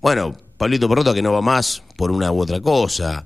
bueno, Pablito Perrota que no va más por una u otra cosa,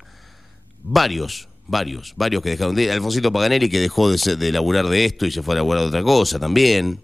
varios, varios, varios que dejaron de Alfonsito Paganelli que dejó de, de laburar de esto y se fue a laburar de otra cosa también,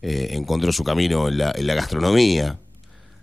eh, encontró su camino en la, gastronomía.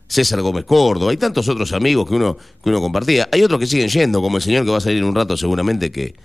César Gómez Cordo, hay tantos otros amigos que uno, que uno compartía. Hay otros que siguen yendo, como el señor que va a salir en un rato seguramente, que,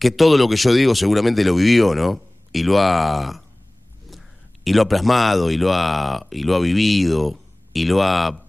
que todo lo que yo digo seguramente lo vivió, ¿no? Y lo ha, y lo ha plasmado, y lo ha, y lo ha vivido, y lo ha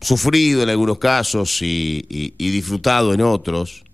sufrido en algunos casos y, disfrutado en otros.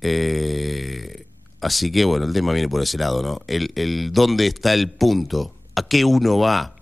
Eh, así que bueno, el tema viene por ese lado, ¿no? El, el dónde está el punto, a qué uno va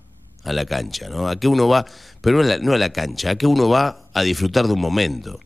a la cancha, ¿no? A qué uno va, pero no a la, no a la cancha, a qué uno va a disfrutar de un momento.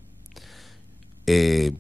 Eh,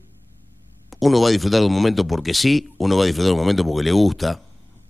uno va a disfrutar de un momento porque sí, uno va a disfrutar de un momento porque le gusta,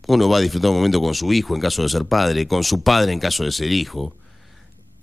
uno va a disfrutar un momento con su hijo en caso de ser padre, con su padre en caso de ser hijo,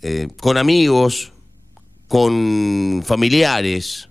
eh, con amigos, con familiares,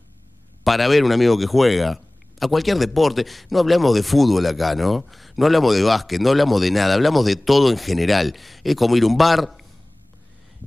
para ver un amigo que juega, a cualquier deporte. No hablamos de fútbol acá, ¿no? No hablamos de básquet, no hablamos de nada, hablamos de todo en general. Es como ir a un bar,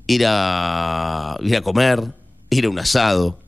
ir a, ir a comer, ir a un asado.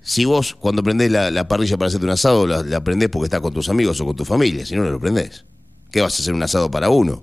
Si vos cuando prendés la, la parrilla para hacerte un asado, la, la prendés porque estás con tus amigos o con tu familia, si no, no lo prendés. ¿Qué vas a hacer un asado para uno?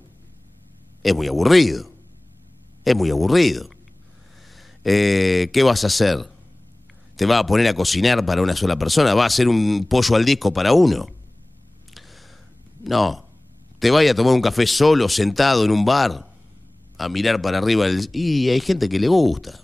Es muy aburrido. Es muy aburrido. Eh, ¿Qué vas a hacer? ¿Te vas a poner a cocinar para una sola persona? ¿Va a hacer un pollo al disco para uno? No. ¿Te vaya a tomar un café solo, sentado en un bar, a mirar para arriba? Y hay gente que le gusta.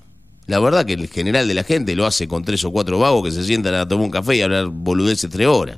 La verdad que el general de la gente lo hace con tres o cuatro vagos que se sientan a tomar un café y hablar boludeces tres horas.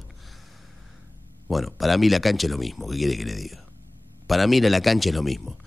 Bueno, para mí la cancha es lo mismo, ¿qué quiere que le diga? Para mí la cancha es lo mismo.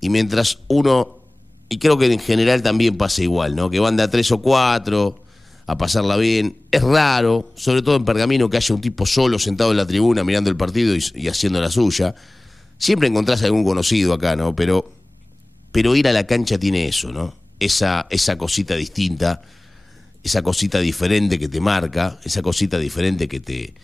Y mientras uno, y creo que en general también pasa igual, ¿no? Que van de a tres o cuatro a pasarla bien. Es raro, sobre todo en Pergamino, que haya un tipo solo sentado en la tribuna mirando el partido y, haciendo la suya. Siempre encontrás algún conocido acá, ¿no? Pero, pero ir a la cancha tiene eso, ¿no? Esa, esa cosita distinta, esa cosita diferente que te marca, esa cosita diferente que te,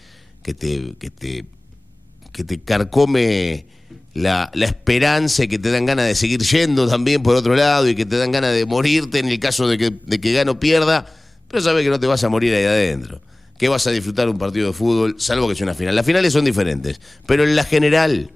que te, que te, que te carcome la, la esperanza y que te dan ganas de seguir yendo también por otro lado y que te dan ganas de morirte en el caso de que, de que pierda, pero sabes que no te vas a morir ahí adentro. Que vas a disfrutar un partido de fútbol, salvo que sea una final. Las finales son diferentes, pero en la general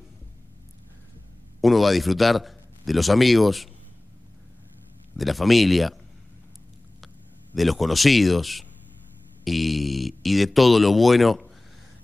uno va a disfrutar de los amigos, de la familia, de los conocidos y, y de todo lo bueno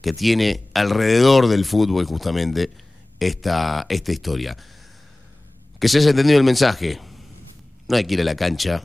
que tiene alrededor del fútbol justamente esta, esta historia. Que se haya entendido el mensaje. No hay que ir a la cancha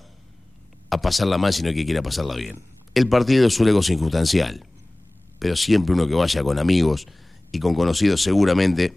a pasarla mal, sino que quiera pasarla bien. El partido es un ego circunstancial, pero siempre uno que vaya con amigos y con conocidos seguramente,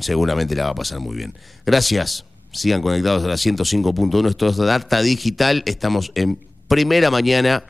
seguramente la va a pasar muy bien. Gracias. Sigan conectados a la 105.1. Esto es Data Digital. Estamos en primera mañana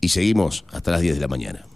y seguimos hasta las 10 de la mañana.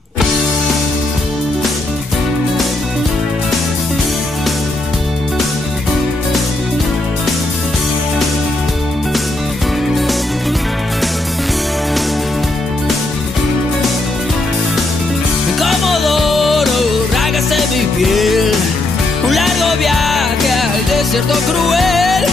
Desierto cruel.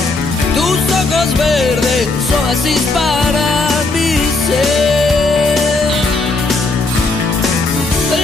Tus ojos verdes, oasis para mi ser.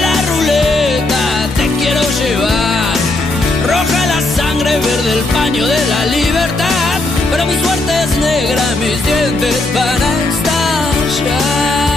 La ruleta te quiero llevar. Roja la sangre, verde el paño de la libertad. Pero mi suerte es negra, mis dientes van a estallar.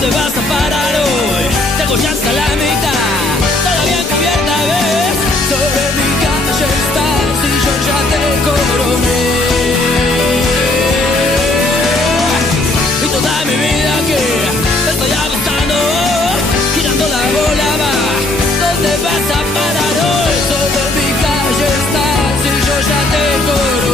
dónde vas a parar hoy? Tengo ya hasta la mitad, todavía encubierta ves, sobre mi calle estás y yo ya te conozco.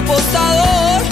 Apostador,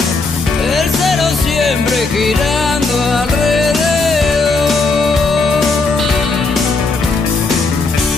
el cero siempre girando alrededor.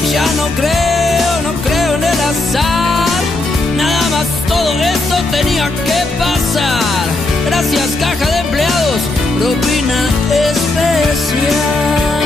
Ya no creo, no creo en el azar. Nada más todo esto tenía que pasar. Gracias, caja de empleados, propina especial.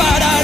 ¿Dónde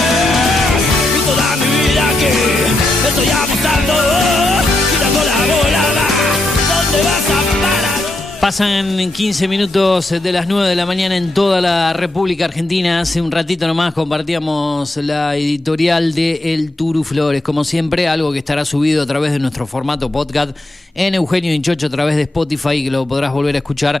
Pasan 15 minutos de las 9 de la mañana en toda la República Argentina. Hace un ratito nomás compartíamos la editorial de El Turu Flores. Como siempre, algo que estará subido a través de nuestro formato podcast en Eugenio Inchocho a través de Spotify, que lo podrás volver a escuchar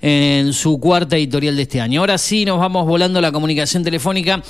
en su cuarta editorial de este año. Ahora sí, nos vamos volando la comunicación telefónica.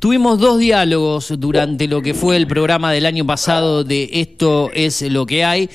Tuvimos dos diálogos durante lo que fue el programa del año pasado de Esto es lo que hay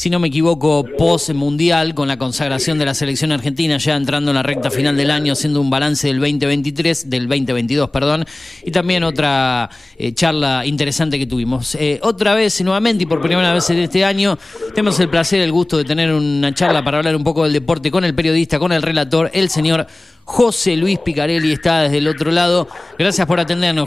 si no me equivoco, post-mundial, con la consagración de la selección argentina, ya entrando en la recta final del año, haciendo un balance del 2023, del 2022, perdón, y también otra eh, charla interesante que tuvimos. Eh, otra vez, nuevamente, y por primera vez en este año, tenemos el placer, el gusto de tener una charla para hablar un poco del deporte con el periodista, con el relator, el señor José Luis Picarelli está desde el otro lado. Gracias por atendernos,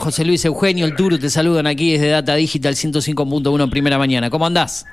José Luis Eugenio, el Turu, te saludan aquí desde Data Digital 105.1 Primera Mañana. ¿Cómo andás?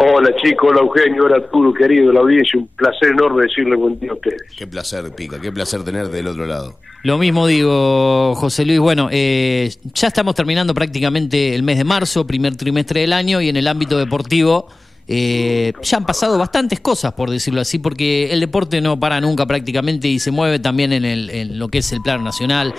Hola chicos, hola Eugenio, hola Arturo, querido, la audiencia, un placer enorme decirle buen día a ustedes. Qué placer, Pica, qué placer tener del otro lado. Lo mismo digo, José Luis. Bueno, eh, ya estamos terminando prácticamente el mes de marzo, primer trimestre del año, y en el ámbito deportivo eh, ya han pasado bastantes cosas, por decirlo así, porque el deporte no para nunca prácticamente y se mueve también en, el, en lo que es el plano nacional,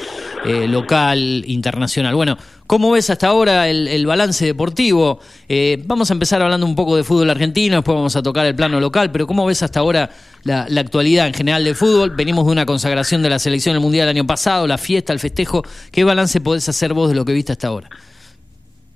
eh, local, internacional. Bueno, ¿cómo ves hasta ahora el, balance deportivo? Eh, vamos a empezar hablando un poco de fútbol argentino, después vamos a tocar el plano local, pero ¿cómo ves hasta ahora la, la actualidad en general del fútbol? Venimos de una consagración de la selección del Mundial el año pasado, la fiesta, el festejo. ¿Qué balance podés hacer vos de lo que viste hasta ahora?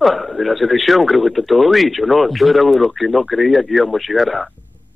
Ah, de la selección creo que está todo dicho, ¿no? Yo era uno de los que no creía que íbamos a llegar a,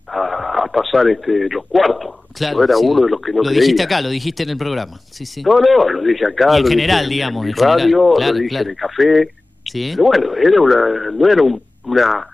a, a pasar este los cuartos. Claro, Yo era sí. uno de los que no Lo creía. dijiste acá, lo dijiste en el programa. Sí, sí. No, no, lo dije acá. Y en lo general, dije digamos, En radio, general. Claro, lo dije claro. en el café. Sí. Pero bueno, era una, no era un- una,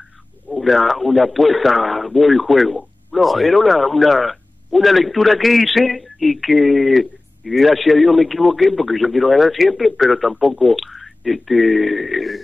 una, una apuesta voy juego. No, era una, una, una lectura que hice y que y gracias a Dios me equivoqué porque yo quiero ganar siempre, pero tampoco este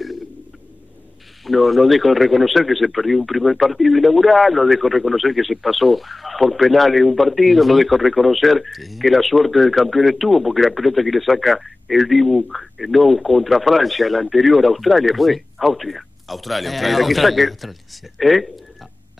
no, no dejo de reconocer que se perdió un primer partido inaugural, no dejo de reconocer que se pasó por penales un partido, no dejo de reconocer que la suerte del campeón estuvo, porque la pelota que le saca el Dibu eh, no contra Francia, la anterior Australia fue, Austria. Australia, Eh, La que saca, Australia, sí. ¿eh?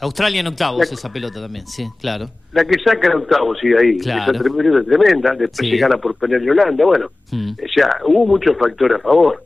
Australia en octavos, esa pelota también, sí, claro. La que saca el octavo, sí, ahí. Claro. Esa tremenda, tremenda. Después Sí. se gana por penal de Holanda. Bueno, Mm. o sea, hubo muchos factores a favor.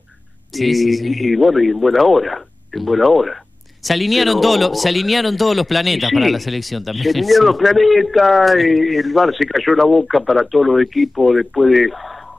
Sí, y, sí, sí. y- y bueno, y en buena hora. En buena hora. Se alinearon, Pero- todos los, se alinearon todos los planetas para la selección también. Se alinearon los planetas, eh, el VAR se cayó la boca para todos los equipos después de,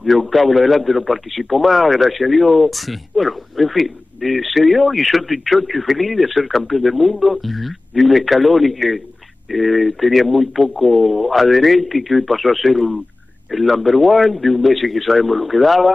de octavo en adelante no participó más, gracias a Dios. Sí. Bueno, en fin, eh, se dio y yo estoy chocho y feliz de ser campeón del mundo, de un escalón y que eh, tenía muy poco adherente y que hoy pasó a ser un, el number one, de un Messi que sabemos lo que daba,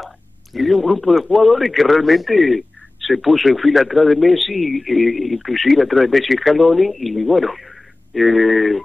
y de un grupo de jugadores que realmente se puso en fila atrás de Messi, eh, inclusive atrás de Messi y Scaloni, y bueno, eh,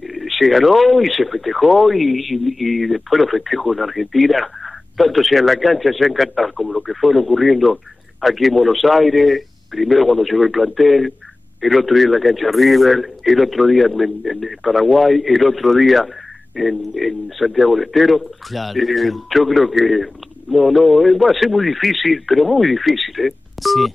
eh, se ganó y se festejó y, y- y después los festejos en Argentina, tanto sea en la cancha, sea en Qatar, como lo que fueron ocurriendo aquí en Buenos Aires, primero cuando llegó el plantel, el otro día en la cancha River, el otro día en, en- en Paraguay, el otro día en, en Santiago del Estero. Claro, Eh, Yo creo que no, no, eh, va a ser muy difícil, pero muy difícil, ¿eh? Sí.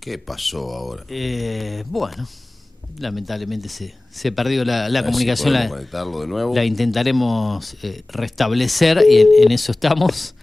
¿Qué pasó ahora? Eh, bueno, lamentablemente se, se perdió la, la si comunicación. podemos La, conectarlo de nuevo. la intentaremos eh, restablecer y en, en eso estamos.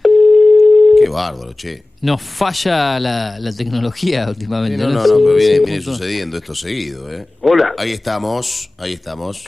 Qué bárbaro, che. Nos falla la, la tecnología últimamente. Sí, no, no, no, pero viene, viene sucediendo esto seguido, ¿eh? Hola. Ahí estamos, ahí estamos.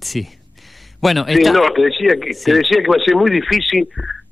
Sí. Bueno, Sí, está- no, te decía que te decía que va a ser muy difícil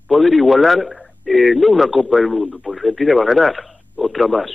poder igualar, eh, no una Copa del Mundo, porque Argentina va a ganar otra más.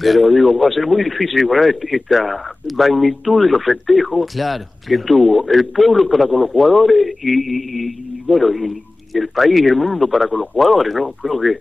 Pero digo, va a ser muy difícil igualar est- esta magnitud de los festejos Claro. que tuvo el pueblo para con los jugadores y, y- y, bueno, y, y el país, el mundo para con los jugadores, ¿no? Creo que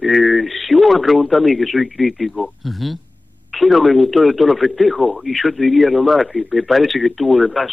eh, si vos me preguntás a mí, que soy crítico, ¿qué no me gustó de todos los festejos? Y yo te diría nomás que me parece que estuvo de más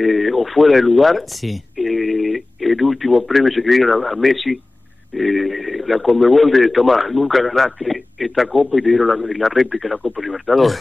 eh, o fuera de lugar eh, el último premio se que dieron a, a Messi, eh, la Conmebol de Tomás, nunca ganaste esta copa y te dieron la, la réplica de la Copa Libertadores,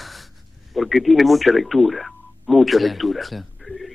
porque tiene mucha lectura, mucha lectura.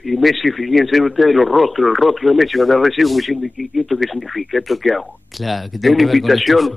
Y Messi, fíjense ustedes los rostros, el rostro de Messi cuando recibe como diciendo, ¿qué, qué- ¿esto qué significa? ¿Esto qué hago? Claro, que Es una invitación,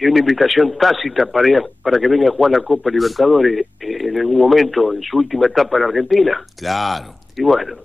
es una invitación tácita para, ir a- para que venga a jugar la Copa Libertadores eh, en algún momento, en su última etapa en Argentina. Claro. Y bueno,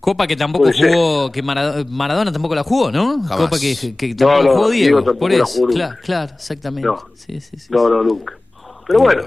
Copa que tampoco jugó, que Mara- Maradona tampoco la jugó, ¿no? Jamás. Copa que, que No, tampoco no, jugó Diego Diego, tampoco por la eso. claro, claro, exactamente. No. Sí, sí, sí. no, no, nunca. Pero bueno.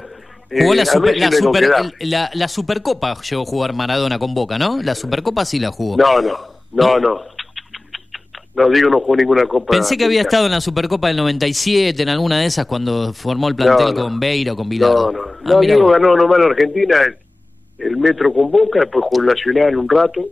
Jugó eh, la, a super- la, super- la- la Supercopa llegó a jugar Maradona con Boca, ¿no? La Supercopa sí la jugó. No, no, no, no. No, digo, no jugó ninguna Copa. Pensé que había estado en la Supercopa del 97, en alguna de esas, cuando formó el plantel No, no. con Beira o con Bilardo. No, no. Ah, No, Diego ganó nomás en Argentina el, el Metro con Boca, después jugó el Nacional un rato,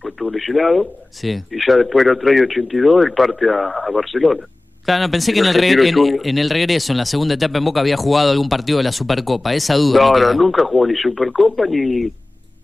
pues estuvo lesionado, Sí. y ya después el otro año 82 él parte a, a Barcelona. Claro, no, pensé que en el, en, en el regreso, en la segunda etapa en Boca, había jugado algún partido de la Supercopa. Esa duda. No, no, nunca jugó ni Supercopa, ni,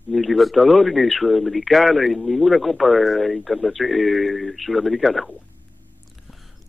ni Libertadores, ni Sudamericana, ni ninguna Copa eh, eh, Sudamericana jugó.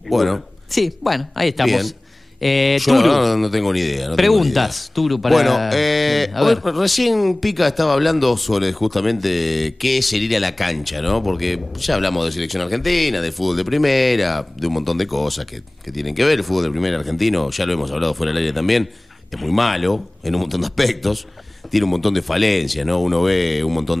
Bueno. Sí, bueno, ahí estamos. Bien. Eh, Yo Turu, no, no tengo ni idea. no ni preguntas, Turu, para... Bueno, eh, a ver. recién Pica estaba hablando sobre justamente qué es el ir a la cancha, ¿no? Porque ya hablamos de selección argentina, de fútbol de primera, de un montón de cosas que, que tienen que ver. El fútbol de primera argentino, ya lo hemos hablado fuera del aire también, es muy malo en un montón de aspectos. Tiene un montón de falencias, ¿no? Uno ve un montón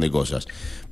de cosas.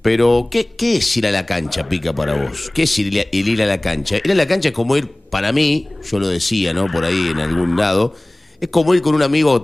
Pero, ¿qué, qué es ir a la cancha, Pica, para vos? ¿Qué es ir, el ir a la cancha? Ir a la cancha es como ir, para mí, yo lo decía, ¿no? Por ahí en algún lado, es como ir con un amigo,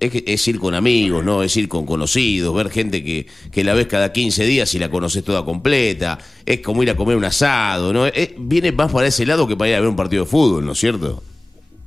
es, ir con amigos, ¿no? Es ir con conocidos, ver gente que, que la ves cada 15 días y la conoces toda completa. Es como ir a comer un asado, ¿no? Viene más para ese lado que para ir a ver un partido de fútbol, ¿no es cierto?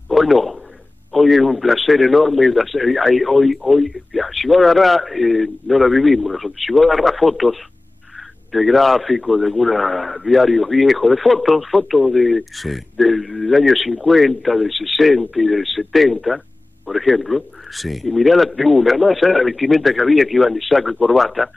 Hoy no. Hoy es un placer enorme. hoy, hoy, ya, si vos agarrás, eh, no la vivimos nosotros, si vos agarrás fotos de gráficos, de alguna diarios viejos, de fotos, fotos de, del año 50, del 60 y del 70, por ejemplo, y mirá la tribuna, más allá de la vestimenta que había que iban de saco y corbata,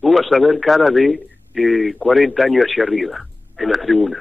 vos vas a ver cara de eh, 40 años hacia arriba en la tribuna.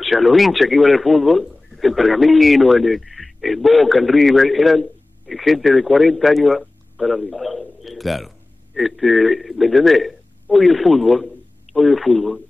O sea, los hinchas que iban al fútbol, en Pergamino, en, el- en Boca, en River, eran gente de 40 años para arriba. Claro. Este, ¿Me entendés? Hoy el fútbol, hoy el fútbol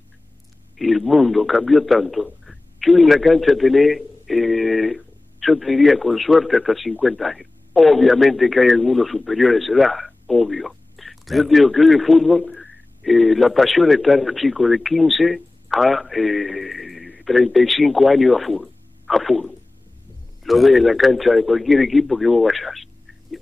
y el mundo cambió tanto que hoy en la cancha tenés, eh, yo te diría con suerte, hasta 50 años. Obviamente que hay algunos superiores de edad, obvio. Yo te digo que hoy el fútbol, eh, la pasión está en los chicos de 15 a eh, 35 años a full, a full. Lo ves en la cancha de cualquier equipo que vos vayas.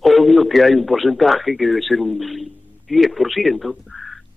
Obvio que hay un porcentaje que debe ser un 10%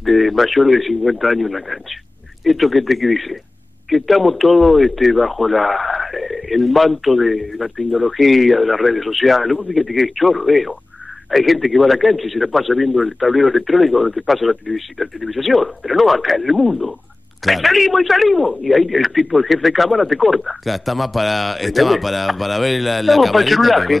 de mayores de 50 años en la cancha. ¿Esto qué te dice? Que estamos todos este, bajo la eh, el manto de la tecnología, de las redes sociales. Vos que te quedes chorro, veo. Hay gente que va a la cancha y se la pasa viendo el tablero electrónico donde te pasa la, televis- la televisación, pero no acá en el mundo. Ahí salimos, ahí salimos. Y ahí el tipo, el jefe de cámara te corta. Claro, está más para, está más para, para ver la, la Estamos para el que celulaje,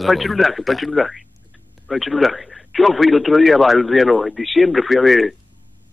para el celulaje, para el celulaje. Para el celulaje. Yo fui el otro día, va, el día no, en diciembre fui a ver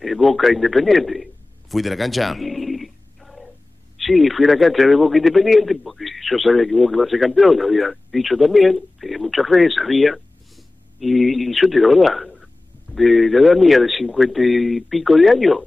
eh, Boca Independiente. ¿Fuiste a la cancha? Sí, fui a la cancha de Boca Independiente porque yo sabía que Boca iba a ser campeón, lo había dicho también, tenía mucha fe, sabía. Y, y yo te digo la verdad, de la edad mía, de cincuenta y pico de años,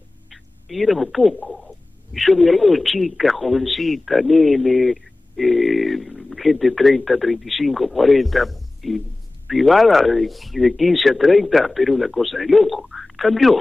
y éramos pocos. Y yo me acuerdo chica, jovencita, nene, eh, gente 30, 35, 40, y privada de, de 15 a 30, pero una cosa de loco. Cambió,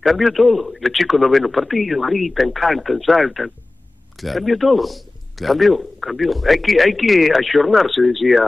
cambió todo. Los chicos no ven los partidos, gritan, cantan, saltan. Cambió todo. Cambió, cambió. Hay que, hay que ayornarse, decía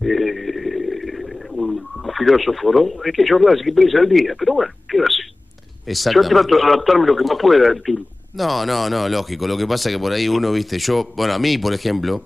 eh, un, un filósofo, ¿no? Hay que ayornarse, que pensar al día. Pero bueno, ¿qué va a hacer? Yo trato de adaptarme lo que más pueda al turno. No, no, no, lógico. Lo que pasa es que por ahí uno, viste, yo, bueno, a mí, por ejemplo,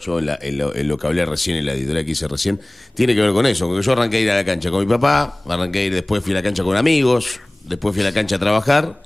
yo en, la- en lo, en lo que hablé recién, en la editorial que hice recién, tiene que ver con eso, porque yo arranqué a ir a la cancha con mi papá, arranqué a ir, después fui a la cancha con amigos, después fui a la cancha a trabajar,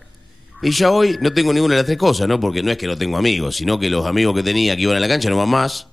y ya hoy no tengo ninguna de las tres cosas, ¿no? Porque no es que no tengo amigos, sino que los amigos que tenía que iban a la cancha no van más.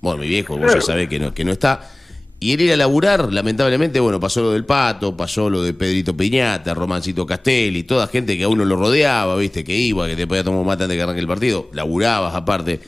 Bueno, mi viejo, vos ya sabés que no, que no está. Y el ir a laburar, lamentablemente, bueno, pasó lo del Pato, pasó lo de Pedrito Piñata, Romancito Castelli, toda gente que a uno lo rodeaba, viste, que iba, que te podía tomar un mate antes de que arranque el partido, laburabas aparte.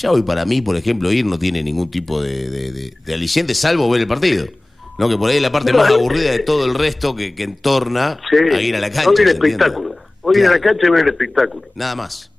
Ya hoy para mí, por ejemplo, ir no tiene ningún tipo de, de, de- de aliciente, salvo ver el partido. ¿No? Que por ahí es la parte No, más aburrida de todo el resto que, que entorna Sí. a ir a la cancha. Hoy el espectáculo. Hoy en la cancha ven el espectáculo. Nada más.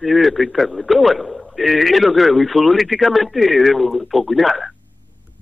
Sí, ven el espectáculo. Pero bueno, eh, es lo que vemos. Y futbolísticamente vemos poco y nada.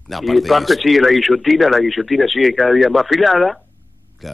No, y eso. sigue la guillotina, la guillotina sigue cada día más afilada.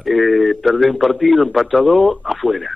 Eh, perder un partido, empatado, afuera.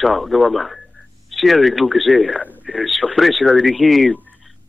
Chao, no va más. Sea del club que sea. Eh, se ofrecen a dirigir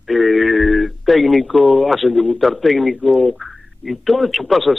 eh, técnico, hacen debutar técnico, y todo esto pasa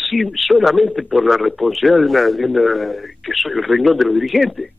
solamente por la responsabilidad de una, de una- que soy el renglón de los dirigentes.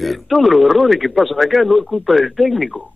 Eh, todos los errores que pasan acá no es culpa del técnico,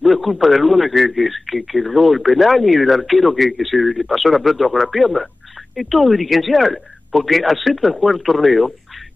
no es culpa del uno que, que, que, que robó el penal ni del arquero que, que se le pasó la pelota bajo la pierna. Es todo dirigencial, porque aceptan jugar torneos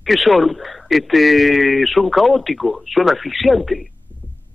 que son este son caóticos, son asfixiantes.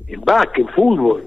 En básquet, en fútbol,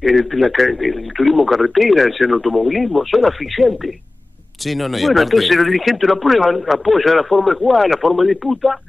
en el, en la ca- en el turismo carretera, en el automovilismo, son asfixiantes. Sí, no, no, y Bueno, aparte- entonces los dirigentes lo aprueban, apoyan la forma de jugar, la forma de disputa,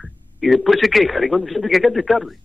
y después se quejan. Y cuando se siente quejante es tarde.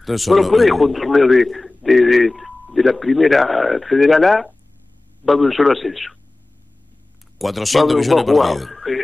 entonces No lo no- podés jugar un torneo de, de, de, de la primera Federal A, va de un solo ascenso. 400 va, millones eh,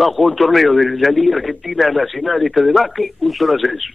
va a jugar un torneo de la Liga Argentina Nacional, esta de básquet, un solo ascenso.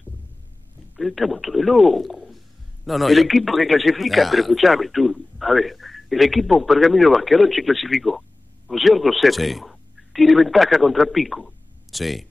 Pero Estamos todos locos. No, no, el equipo que clasifica, Ah. pero escuchame tú, a ver, el equipo Pergamino Vázquez anoche clasificó, ¿no es cierto? Séptimo. Tiene ventaja contra Pico. Sí.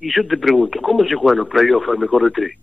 Y yo te pregunto, ¿cómo se juegan los playoffs al mejor de tres?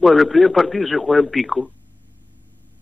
Bueno, el primer partido se juega en Pico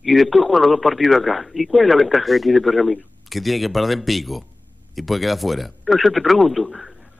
y después juegan los dos partidos acá. ¿Y cuál es la ventaja que tiene Pergamino? Que tiene que perder en pico y puede quedar fuera. No, yo te pregunto,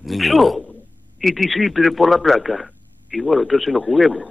Yo, y te sí, pero por la plata. Y bueno, entonces no juguemos.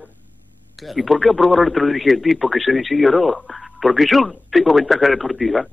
¿Y por qué aprobaron otro dirigente? Y porque se decidió no. Porque yo tengo ventaja deportiva.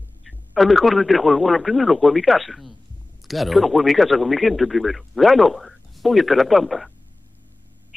Al mejor de tres juegos. Bueno, primero lo juego en mi casa. Claro. Yo lo juego en mi casa con mi gente primero. Gano, voy hasta La Pampa.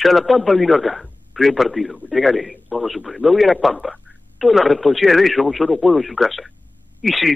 Ya La Pampa vino acá, primer partido. Le gané, vamos a suponer. Me voy a La Pampa. Toda la responsabilidad de ellos, un solo juego en su casa. Y si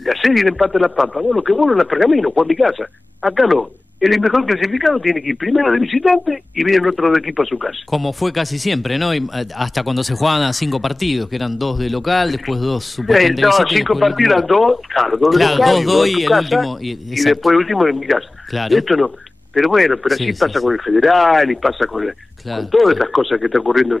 la serie le empata a La Pampa, bueno, que bueno en la Pergamino, juego en mi casa. Acá no. El mejor clasificado tiene que ir primero de visitante y viene otro de equipo a su casa. Como fue casi siempre, ¿no? Y, eh, hasta cuando se jugaban a cinco partidos, que eran dos de local, después dos supuestamente no, cinco partidos eran dos, claro, dos de Claro, local, dos, dos y el casa, último, y- después el último en mi casa. Claro. Esto no. Pero bueno, pero así Sí, sí, pasa con el federal y pasa con, la- con todas estas cosas que está ocurriendo en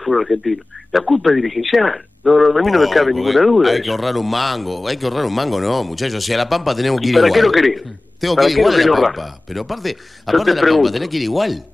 el fútbol argentino. La culpa es dirigencial. No, no, a mí no, me cabe ninguna duda. Hay que ahorrar un mango, hay que ahorrar un mango, no, muchachos. Si a La Pampa tenemos que ir ¿Para igual. qué lo querés? Tengo que ¿Para ir igual a La Pampa. Pero aparte, te aparte de La pregunto. Pampa, tenés que ir igual.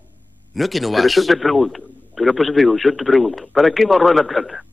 No es que no Pero vas. yo te pregunto, pero pues yo te digo, yo te pregunto, ¿para qué va a ahorrar la plata?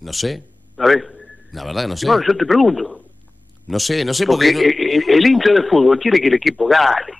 No sé. A ver, La verdad que no sé. no, yo te pregunto. No sé, no sé Porque porque. eh, eh, el hincha de fútbol quiere que el equipo gane.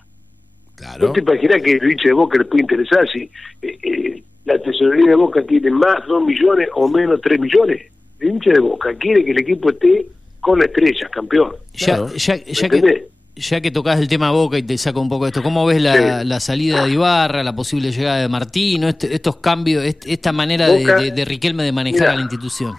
Claro. ¿No te imaginas que el hincha de Boca le puede interesar si eh, eh, la tesorería de Boca tiene más 2 millones o menos 3 millones? El hincha de Boca quiere que el equipo esté con la estrella, campeón. Ya, ya, ya ¿Me que, ya que tocas el tema Boca y te saco un poco de esto, ¿cómo ves la, la salida de Ibarra, la posible llegada de Martino, este- estos cambios, este- esta manera de, Boca- de- de Riquelme de manejar Mira. a la institución?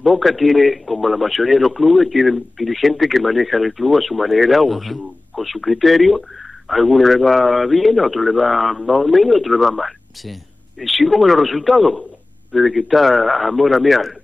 Boca tiene, como la mayoría de los clubes, tienen dirigentes que manejan el club a su manera o su- con su criterio. A algunos les va bien, a otros les va más o menos, a otros les va mal. Sí. Y si vemos los resultados, desde que está Amor Amial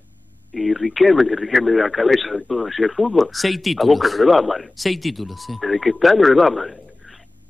y Riquelme, que Riquelme es la cabeza de todo el fútbol, Seis a títulos. Boca no le va mal. Seis títulos, sí. Desde que está no le va mal.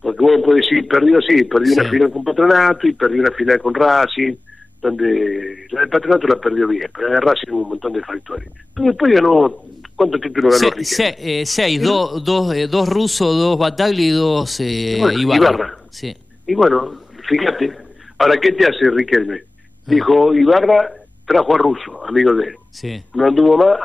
Porque vos podés decir, perdió, sí, perdió una Sí. final con Patronato y perdió una final con Racing, donde la del Patronato la perdió bien, pero la de Racing hubo un montón de factores. Pero después ganó, ¿cuántos títulos ganó Se- Riquelme? se- eh, seis, dos, dos, eh, dos rusos, dos Bataglia y dos eh, Bueno, Ibarra. Ibarra. Sí. Y bueno, fíjate, ahora, ¿qué te hace Riquelme? Dijo, Ibarra trajo a Russo, amigo de él. Sí, No anduvo más,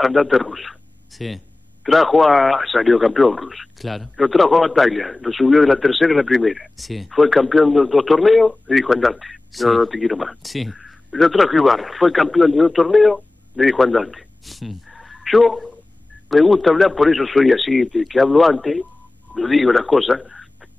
andate Russo. sí, Trajo a, salió campeón Russo. claro. Lo trajo a Bataglia, lo subió de la tercera a la primera. Sí, Fue campeón de dos torneos, le dijo andate. no, no te quiero más. Sí. Lo trajo Ibarra, fue campeón de un torneo, me dijo andante. Yo me gusta hablar, por eso soy así, que, que hablo antes, lo digo las cosas.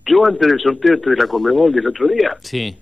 Yo antes del sorteo este de la Comebol del otro día, Sí.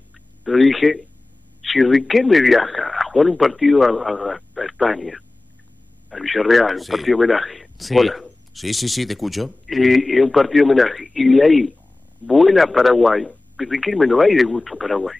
lo dije, si Riquelme viaja a jugar un partido a, a- a España, a Villarreal, un partido homenaje, hola, Sí, sí, sí, te escucho. y, y un partido homenaje, y de ahí vuela a Paraguay, Riquelme no va a ir de gusto a Paraguay.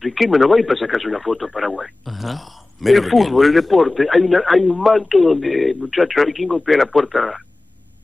Riquelme no va a ir para sacarse una foto a Paraguay. el fútbol, el deporte, hay una, hay un manto donde el muchacho hay quien golpea la puerta.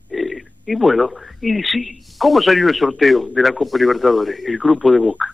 eh, y bueno, y sí, ¿cómo salió el sorteo de la Copa Libertadores? El grupo de Boca.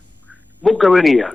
Boca venía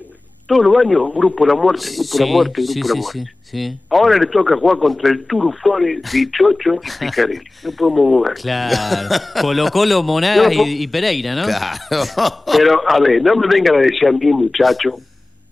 todos los años, grupo la muerte, grupo de la muerte, sí, grupo de la sí, muerte. sí, sí. Ahora le toca jugar contra el Turu Flores, Dichocho y Picarelli. No podemos mover. Claro. Colo Colo, Monagas No, y, y Pereira, ¿no? Pero, a ver, no me vengan a decir a mí, muchacho,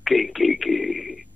que, que, que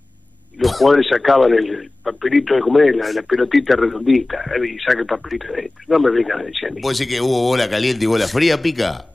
los jugadores sacaban el papelito de comer, la, la pelotita redondita, eh, y saca el papelito de dentro. No me vengan a decir a mí. ¿Puede decir que hubo bola caliente y bola fría, pica?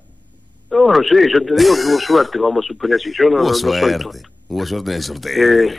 No, no sé, yo te digo que hubo suerte, vamos a suponer así. Yo no, no, hubo no soy suerte. tonto. Hubo suerte en el sorteo. Eh,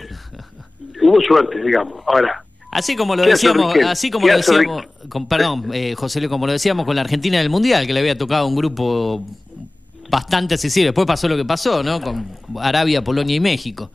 hubo suerte, digamos. Ahora, Así como lo ¿Qué hace decíamos, así como ¿Qué lo decíamos, con, perdón, eh, José, Luis, como lo decíamos con la Argentina del Mundial, que le había tocado un grupo bastante accesible. Después pasó lo que pasó, ¿no? Con Arabia, Polonia y México.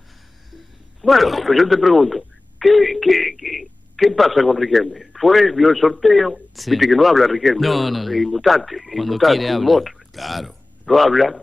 bueno, pues yo te pregunto, ¿qué, qué, qué, qué pasa con Riquelme? Fue, vio el sorteo, viste que no habla Riquelme, No, no, no. es inmutante, es inmutante, quiere un monstruo. Claro. no habla,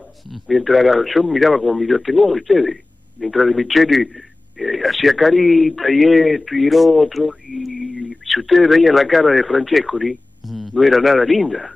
mientras la- yo miraba como miró este modo, ustedes, mientras de Micheli eh, hacía carita y esto y el otro, y si ustedes veían la cara de Francescoli, no era nada linda,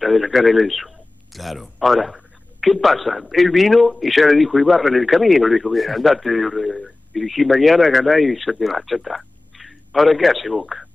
la de la cara de Lenzo. Claro. Ahora, ¿qué pasa? Él vino y ya le dijo Ibarra en el camino, le dijo, mira, andate, eh, dirigí mañana, ganá y se te va, ya está. Ahora, ¿qué hace Boca?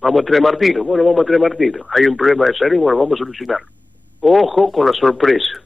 Vamos a traer Martino, bueno, vamos a traer Martino. Hay un problema de salud, bueno, vamos a solucionarlo. Ojo con la sorpresa.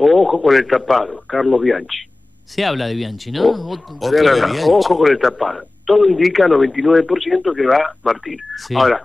Ojo con el tapado, Carlos Bianchi. Se habla de Bianchi, ¿no? Ojo con el tapado. Todo indica 99% que va Martín. Sí. Ahora,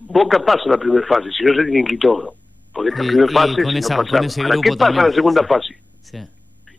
Boca pasa la primera fase, si no se tienen que ir todo. Porque esta Y- primera y fase, con si esa- no con pasamos. ese Ahora, grupo ¿Qué pasa en la segunda fase? Sí.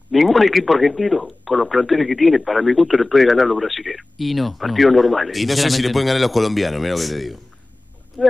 Ningún equipo argentino, con los planteles que tiene, para mi gusto, le puede ganar a los brasileños. Y no. Partidos normales. Y no sé si le pueden ganar los colombianos, mira lo que te digo.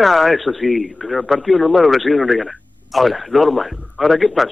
Ah, eso sí, pero el partido normal los brasileños no le ganan. Ahora, normal. Ahora, ¿qué pasa?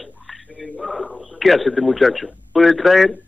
¿Qué hace este muchacho? Puede traer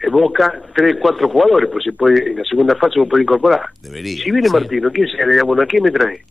en Boca tres, cuatro jugadores, pues se puede, en la segunda fase lo puede incorporar. Debería. Si viene Martino, ¿quién se le Bueno, ¿a quién me trae?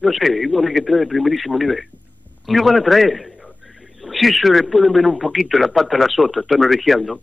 No sé, igual hay que traer de primerísimo nivel. Y lo van a traer. Si eso le pueden ver un poquito la pata a la sota, están orejeando,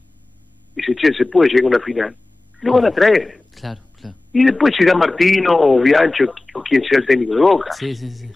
y se che, se puede llegar a una final, lo van a traer. Claro, claro. Y después irá Martino o Bianchi o, o quien sea el técnico de Boca. Sí, sí, sí.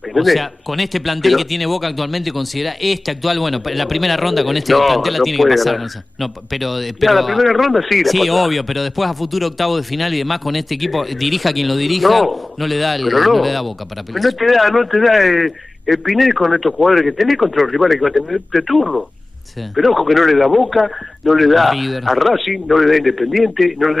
¿Me O sea, con este plantel Pero- que tiene Boca actualmente, considera este actual, bueno, la primera ronda con este No, plantel la no tiene que pasar. ganar. No, pero, Ya, pero la primera ronda sí, la Sí, pasa. obvio, pero después a futuro octavo de final y demás con este equipo, dirija quien lo dirija, No, no, le da el- no. no. le da Boca para pelear. No te da, no te da eh, el Pinel con estos jugadores que tenés contra los rivales que va a tener de turno. Sí. Pero ojo que no le da Boca, no le da A Racing, no le da a Independiente, no le da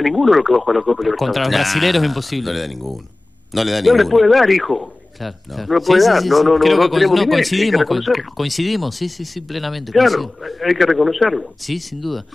a ninguno lo que va a jugar la Copa. Contra los brasileros es imposible. No le da ninguno. No le da No le ninguno. puede dar, hijo. Claro, No puede dar, no, no, no, Creo no que co- tenemos no, nivel, hay que coincidimos, co- reconocerlo. coincidimos, sí, sí, sí, plenamente. Claro, coincido. hay que reconocerlo. Sí, sin duda.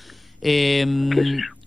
Eh,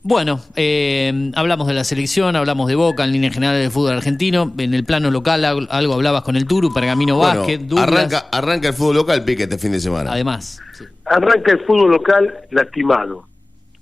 bueno, eh, hablamos de la selección, hablamos de Boca en línea general del fútbol argentino. En el plano local algo, hablabas con el Turu, Pergamino Bueno, Vázquez, Douglas. arranca, arranca el fútbol local, pique, este fin de semana. Además, sí. Arranca el fútbol local lastimado,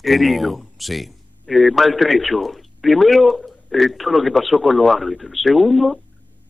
herido, Sí. eh, maltrecho. Primero, eh, todo lo que pasó con los árbitros. Segundo,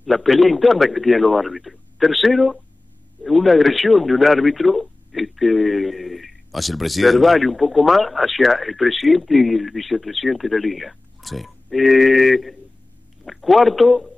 la pelea interna que tienen los árbitros. Tercero, una agresión de un árbitro este, Hacia el presidente. verbal y un poco más hacia el presidente y el vicepresidente de la liga. Sí. Eh, cuarto,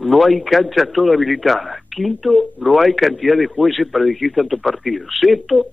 no hay canchas todas habilitadas. Quinto, no hay cantidad de jueces para dirigir tantos partidos. Sexto,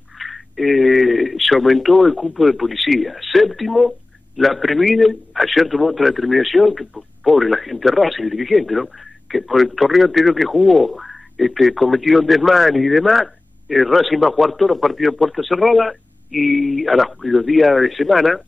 eh, se aumentó el cupo de policía. Séptimo, la Previden ayer tomó otra determinación, que po- pobre la gente Racing, el dirigente, ¿no? Que por el torneo anterior que jugó este, cometieron desmanes y demás, eh, Racing va a jugar todos los partidos de puerta cerrada y a las- los días de semana,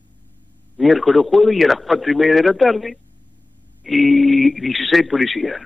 miércoles o jueves y a las cuatro y media de la tarde, y 16 policías.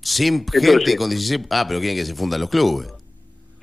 Sin Entonces- gente con 16. Ah, pero quieren que se fundan los clubes.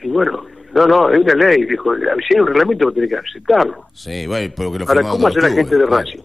Y bueno, No, no, es una ley, dijo. Si hay un reglamento, vos tenés que aceptarlo. Sí, bueno, pero que lo Ahora, firmaron ¿cómo hace la gente de. Racing?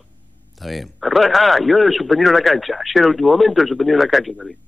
Está bien. Ah, y ahora le suspendieron la cancha. Ayer, al último momento, le suspendieron la cancha también.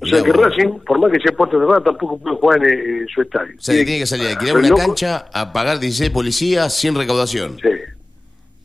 O sea que. Racing, por más que sea puerta cerrada, tampoco puede jugar en, en su estadio. O sea, que tiene que salir a alquilar una loco- cancha a pagar 16 policías sin recaudación. Sí.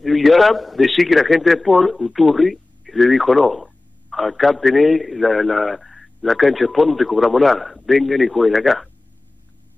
Y ahora decir que la gente de Sport, Uturri, le dijo no, acá tenés la, la, la cancha de Sport, no te cobramos nada, vengan y jueguen acá.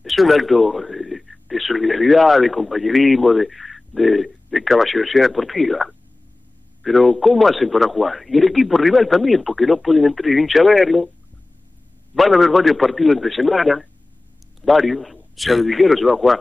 Es un acto de, de solidaridad, de compañerismo, de, de, de caballerosidad deportiva. Pero ¿cómo hacen para jugar? Y el equipo rival también, porque no pueden entrar y hincha a verlo. Van a haber varios partidos entre semana, varios. Ya lo dijeron, se va a jugar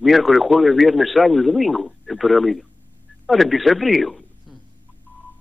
miércoles, jueves, viernes, sábado y domingo en Pergamino. Ahora empieza el frío.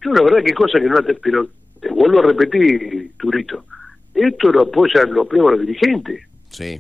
Yo la verdad que cosa que no. Pero te vuelvo a repetir, Turito. Esto lo apoyan, los dirigentes. Sí.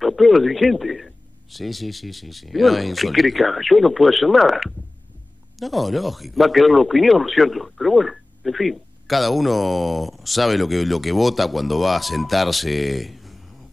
Los dirigentes. Sí, sí, sí, sí. sí. No, ¿Qué quiere que haga? Yo no puedo hacer nada. No, lógico. Va a quedar una opinión, ¿no es cierto? Pero bueno, en fin. Cada uno sabe lo que, lo que vota cuando va a sentarse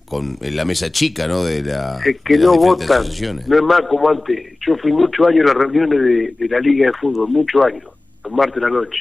con, en la mesa chica, ¿no? De la. Es que de no votan, no es más como antes. Yo fui muchos años a las reuniones de, de la Liga de Fútbol, muchos años, los martes de la noche.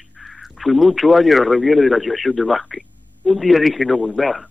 Fui muchos años a las reuniones de la Asociación de Básquet. Un día dije no voy más.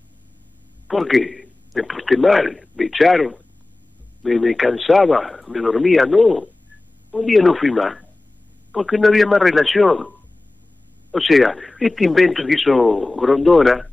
¿Por qué? Me porté mal, me echaron, me, me cansaba, me dormía, no. Un día no fui más, porque no había más relación. O sea, este invento que hizo Grondona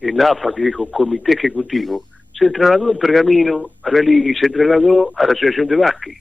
en AFA, que dijo Comité Ejecutivo, se trasladó en Pergamino a la Liga y se trasladó a la Asociación de Básquet.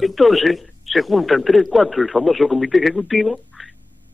Entonces, se juntan tres, cuatro, el famoso Comité Ejecutivo,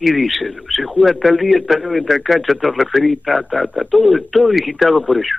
y dicen, se juega tal día, tal hora, en tal cancha, tal referí, ta, ta, ta, todo, todo digitado por ellos.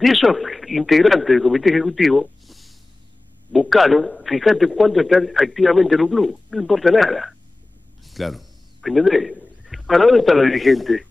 De esos integrantes del Comité Ejecutivo, buscaron, fíjate cuánto están activamente en un club, no importa nada. Claro. ¿Me entendés? Ahora, ¿dónde están los dirigentes?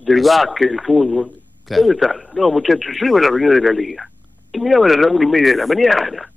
Del básquet, del fútbol. ¿Dónde están? No, muchachos, yo iba a la reunión de la liga. Y miraban a la una y media de la mañana.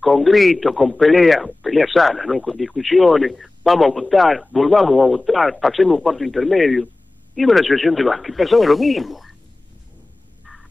Con gritos, con peleas, peleas sanas, ¿no? Con discusiones. Vamos a votar, volvamos a votar, pasemos un cuarto intermedio. Iba a la asociación de básquet, pasaba lo mismo.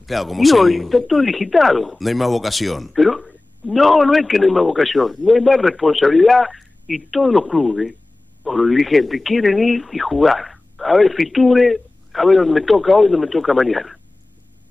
Claro, como Y si hoy está todo digitado. no hay más vocación. Pero no, no es que no hay más vocación, no hay más responsabilidad y todos los clubes o los dirigentes quieren ir y jugar. A ver fiture, a ver dónde me toca hoy, dónde me toca mañana.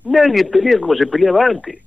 Nadie pelea como se peleaba antes.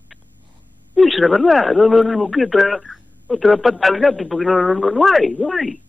Esa es la verdad, no, no, no busqué otra, otra pata al gato porque no, no, no, no hay, no hay.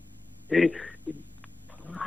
Eh,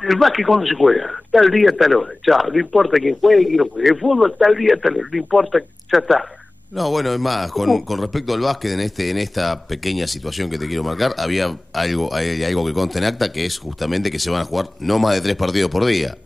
el básquet cuando se juega, tal día, tal hora, chao, no importa quién juegue, quién no juegue. El fútbol tal día, tal hora, no importa, ya está. No, bueno, es más, con, con respecto al básquet en este en esta pequeña situación que te quiero marcar, había algo hay algo que consta en acta que es justamente que se van a jugar no más de tres partidos por día.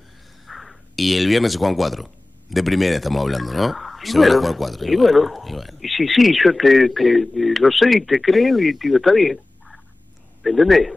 Y el viernes se juegan cuatro. De primera estamos hablando, ¿no? Y Se van a jugar cuatro. y bueno, y sí, sí, yo te, te- te- lo sé y te creo y te digo, está bien. ¿Me entendés?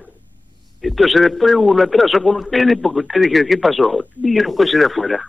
Entonces después hubo un atraso con ustedes porque ustedes dijeron, ¿qué pasó? Vinieron jueces de afuera,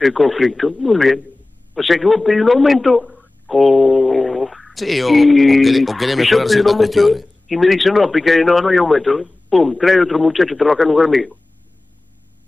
el conflicto. Muy bien. O sea que vos pedís un aumento o... Sí, o, y- o querés, o querés y yo mejorar ciertas aumento cuestiones. Y me dicen, no, Picaye, no, no hay aumento. Pum, trae otro muchacho trabajando conmigo.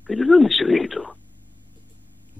¿Pero dónde se ve esto?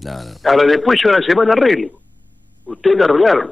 No, no. Ahora después yo a la semana arreglo. Ustedes lo arreglaron.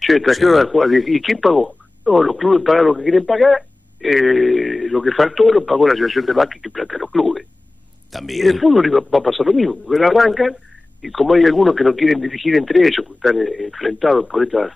Che, trajeron jugador. ¿Y quién pagó? No, los clubes pagaron lo que quieren pagar. Eh, lo que faltó lo pagó la Asociación de Básquet que plata los clubes. Y También. en el fútbol va a pasar lo mismo. Porque arrancan y como hay algunos que no quieren dirigir entre ellos, que están eh, enfrentados por estas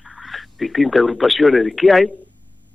distintas agrupaciones que hay,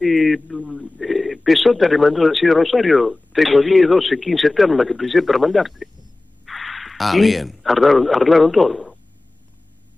eh, eh, Pesota le mandó a decir a Rosario, tengo 10, 12, 15 ternas que precisé para mandarte. Ah, y bien, Arreglaron, arreglaron todo.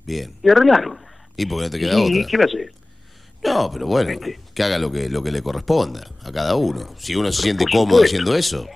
bien. Y arreglaron. Y porque no te queda ¿Y otra. qué va a hacer? No, pero bueno, que haga lo que lo que le corresponda a cada uno. Si uno se siente cómodo haciendo eso,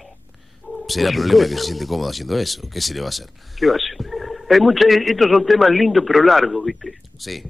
será problema que se siente cómodo haciendo eso. ¿Qué se le va a hacer? ¿Qué va a hacer? Hay mucha- estos son temas lindos pero largos, ¿viste? Sí.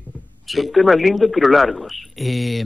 Son temas lindos pero largos. Eh,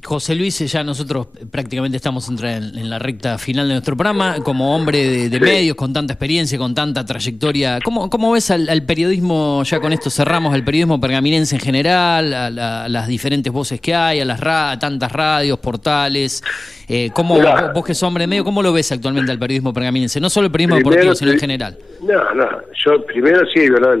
José Luis, ya nosotros prácticamente estamos en, en la recta final de nuestro programa. Como hombre de, de Sí. medios, con tanta experiencia, con tanta trayectoria, ¿cómo, cómo ves al, al periodismo, ya con esto cerramos, al periodismo pergaminense en general, a, la- a las diferentes voces que hay, a las ra- a tantas radios, portales? Eh, ¿cómo, vos, vos que sos hombre de medio, ¿cómo lo ves actualmente al periodismo pergaminense? No solo el periodismo Primero deportivo, sino en general. No, no, yo primero sí, ¿verdad? El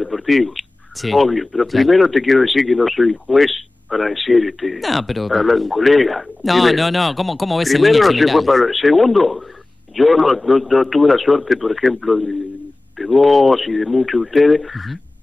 deportivo. Sí, obvio. Pero claro. primero te quiero decir que no soy juez para decir, este, No, pero- para hablar de un colega. No, Primero. no, no. ¿Cómo, cómo ves Primero no se fue para... Segundo, yo no, no, no tuve la suerte, por ejemplo, de, de vos y de muchos de ustedes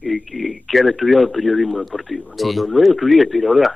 eh, que, que han estudiado periodismo deportivo. No, no, no estudié, este, la verdad.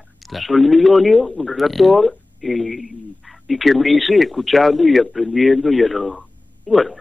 Soy un idóneo, un relator, y, y que me hice escuchando y aprendiendo y a lo... Bueno,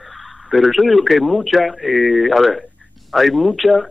pero yo digo que hay mucha, eh, a ver, hay mucha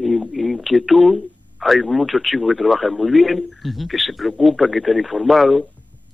in- inquietud, hay muchos chicos que trabajan muy bien, que se preocupan, que están informados.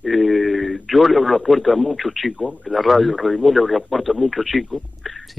Eh, yo le abro la puerta a muchos chicos, en la radio, en Radio le abro la puerta a muchos chicos,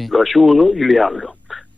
lo ayudo y le hablo.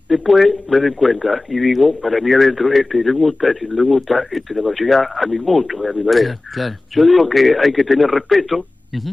Después me doy cuenta y digo, para mí adentro, este le gusta, este no le gusta, este le va a llegar a mi gusto, a mi manera. Claro. Yo digo que hay que tener respeto,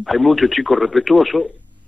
hay muchos chicos respetuosos,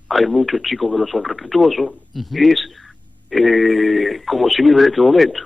hay muchos chicos que no son respetuosos, es eh, como se vive en este momento.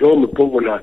Yo me pongo en, la,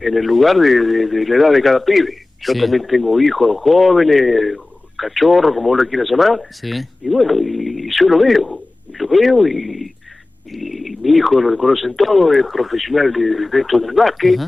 en el lugar de, de- de la edad de cada pibe. Yo también tengo hijos jóvenes, cachorros, como vos lo quieras llamar, Sí. y bueno, y, yo lo veo, lo veo y, y mi hijo lo conocen todo, es profesional de, de esto del básquet,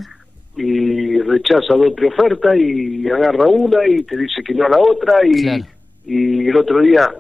y rechaza dos tres ofertas y agarra una y te dice que no a la otra y, y el otro día,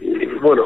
eh, bueno,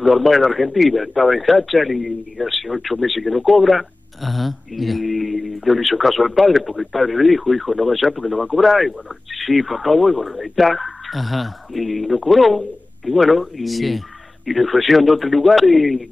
normal en Argentina, estaba en Hachal y hace ocho meses que no cobra Ajá. y no le hizo caso al padre porque el padre le dijo, hijo, no vaya porque no va a cobrar y bueno, sí, papá, voy, bueno, ahí está Ajá. y no cobró y bueno y, Sí. y le ofrecieron de otro lugar y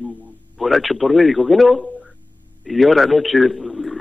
por H por B dijo que no y ahora anoche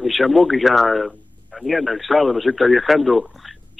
me llamó que ya mañana el sábado no sé está viajando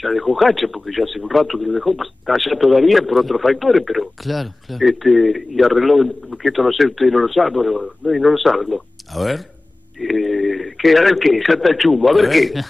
ya dejó Hacha porque ya hace un rato que lo dejó pues, está allá todavía por otros factores pero Claro, claro. este y arregló que esto no sé ustedes no lo saben pero no, y no lo saben no A ver. eh, ¿qué? a ver qué ya está el chumbo a ver qué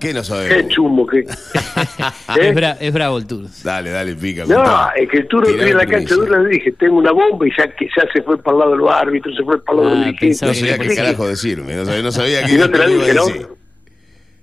¿Qué no qué sabemos? chumbo qué Es, bra- es bravo el tour. Dale, dale, pica. No, contá. es que el turno Tirá estoy en la cancha dura le dije, tengo una bomba y ya que ya se fue para el lado de los árbitros, se fue para el lado de los dirigentes. No sabía qué carajo decirme. No sabía, no sabía qué Y no te la qué dije, ¿no?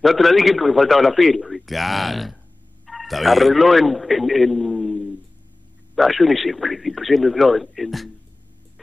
No te la dije porque faltaba la firma. ¿viste? Claro. Está bien. Arregló en... en, en ah, yo ni sé cuál es el tipo, siempre, no, en, en,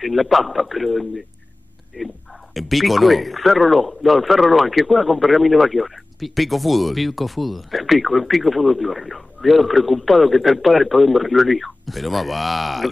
en La Pampa, pero en... En, En Pico, no. es, Ferro no, no, en Ferro no, el que juega con Pergamino va que ahora. Pico Fútbol. Pico Fútbol. En Pico, en Pico Fútbol Club arregló. Me preocupado que está el padre para dónde arregló el hijo. Pero más vale.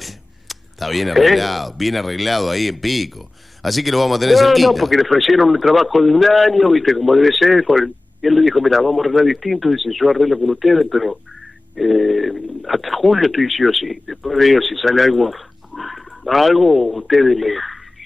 Está bien ¿Eh? arreglado. Bien arreglado ahí en Pico. Así que lo vamos a tener No, cerquita. no, porque le ofrecieron un trabajo de un año, viste, como debe ser. Con el- y él le dijo, mira, vamos a arreglar distinto. Dice, yo arreglo con ustedes, pero eh, hasta julio estoy sí o sí. Después veo si sale algo, algo ustedes me...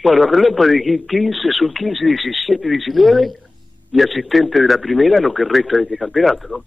Bueno, arregló para 15, sub 15, 17, 19 y asistente de la primera, lo que resta de este campeonato, ¿no?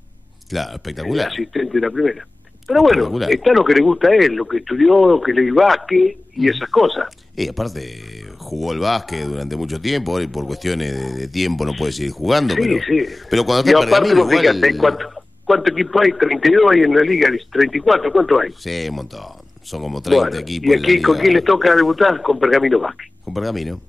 Claro, espectacular. Asistente de la primera. Pero bueno, está lo que le gusta a él, lo que estudió, lo que le básquet y esas cosas. Y aparte, jugó el básquet durante mucho tiempo. Ahora y por cuestiones de, de tiempo no puede seguir jugando. Sí, pero, sí. pero cuando Y está aparte, igual- fíjate, ¿cuánto, ¿cuánto equipo hay? 32 hay en la liga, 34, ¿cuánto hay? Sí, un montón. Son como 30 Bueno, equipos. ¿Y en la aquí con liga. quién le toca debutar? Con Pergamino Vázquez. Con Pergamino.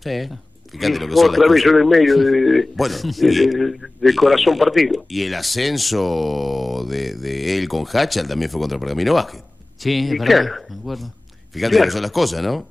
Sí. Fíjate lo que son Otra vez yo en el medio de, de- Bueno, de- de- del corazón partido. Y el ascenso de, de él con Hachal también fue contra Pergamino Vázquez. Sí, Y es verdad. claro. Me acuerdo. Fíjate Claro. lo que son las cosas, ¿no?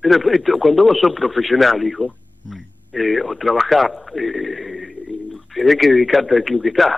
Pero esto, cuando vos sos profesional, hijo, Mm. eh, o trabajás, eh, tenés que dedicarte al club que estás,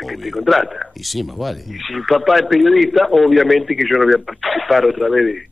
al que te contrata. Y sí, más vale. Y si mi papá es periodista, obviamente que yo no voy a participar otra vez de...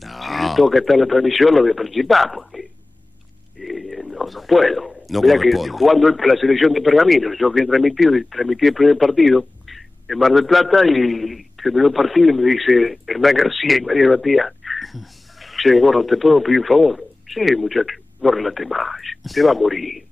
Si me toca estar en la transmisión, no voy a participar, porque eh, no, no puedo. No Mirá que jugando por la selección de Pergamino, yo he transmitido, y transmití el primer partido en Mar del Plata y terminó el partido y me dice Hernán García y María Matías, che, gordo, ¿te puedo pedir un favor? Sí, muchacho, no relate más, te va a morir.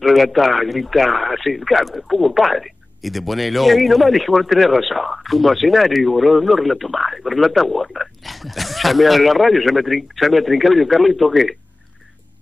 Relatá, gritá, así, claro, me pongo padre. Y te pone Y loco. ahí nomás dije, bueno, tenés razón. Fuimos a cenar y digo, no, no relato más, relata Warner. Llamé a la radio, llamé a, Trin- llamé a Trincar y digo, Carlito, ¿qué?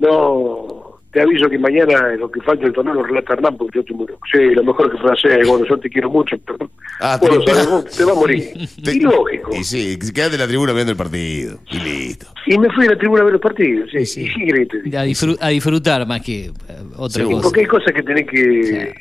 No, te aviso que mañana lo que falta del torneo lo relata Hernán porque yo estoy muy loco. Sí, lo mejor que hacer, bueno, yo te quiero mucho, pero Ah, bueno, sabes vos, te va a morir. Y lógico. Y sí, quédate en la tribuna viendo el partido. Y listo. Y me fui a la tribuna a ver los partidos, sí, y sí, te diga? A, disfru- a disfrutar más que eh, otra Sí, cosa. porque hay cosas que tenés que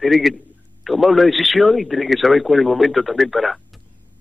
tenés que tomar una decisión y tenés que saber cuál es el momento también para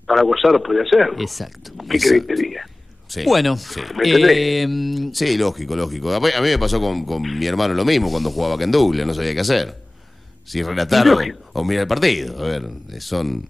para gozar o poder hacerlo. Exacto. ¿Qué querés que te diga? Sí, Bueno, sí. eh, Sí, lógico, lógico. A mí, a mí me pasó con, con mi hermano lo mismo cuando jugaba acá en Douglas, no sabía qué hacer. Si relatar o, o mirar el partido. A ver, eh, son,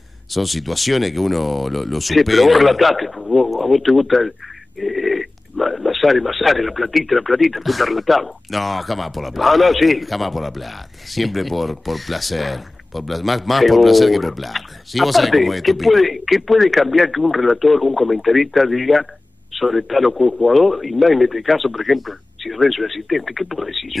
son situaciones que uno lo, lo Sí, supera. pero vos relataste, pues, vos- a vos te gusta el, eh, Ma- Mazare, Mazare, la platita, la platita, tú te relatamos. No, jamás por la plata. No, no, sí. Jamás por la plata. Siempre por, por placer. Por pla- más más por placer que por plata. Sí, vos sabés cómo es ¿qué puede, ¿qué puede cambiar que un relator, un comentarista diga sobre tal o cual jugador? Y más en este caso, por ejemplo, si Renzo es asistente, ¿qué puedo decir yo?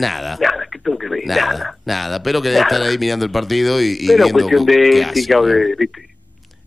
Nada. Nada, ¿qué tengo que ver? Nada. Nada, nada. Pero que debe estar ahí mirando el partido y, y Pero viendo cuestión de ética o de, viste,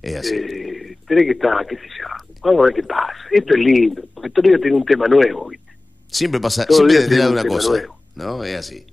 Es así. eh, tenés que estar, qué sé yo, vamos a ver qué pasa. Esto es lindo, porque todo día tiene un tema nuevo, viste. Siempre pasa, todo siempre te da una cosa. nuevo. ¿No? Es así.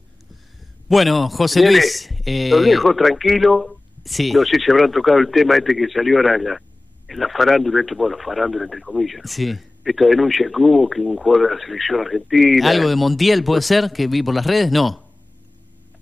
bueno, José Luis. eh, Los dejo tranquilo. sí. No sé si habrán tocado el tema este que salió ahora en la, en la farándula, esto, bueno, farándula entre comillas. sí. Esta denuncia que hubo que un jugador de la selección argentina. ¿Algo de Montiel puede ser que vi por las redes? No.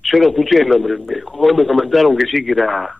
Yo no escuché el nombre. Me, hoy me comentaron que sí, que era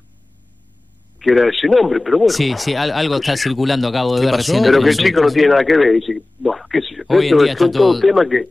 que era ese nombre, pero bueno. Sí, sí, al- algo está circulando, acabo de ver recién. Pero que el chico no tiene nada que ver. Dice, bueno, qué sé yo. Hoy Esto son todos todo- temas que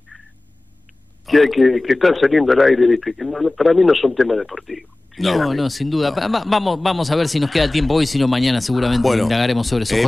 que, hay que, que están saliendo al aire, ¿viste? que no- no- para mí no son temas deportivos. No, no, sin duda. Va- va- vamos, vamos a ver si nos queda tiempo hoy, si no mañana seguramente Bueno, indagaremos sobre eso. Eh,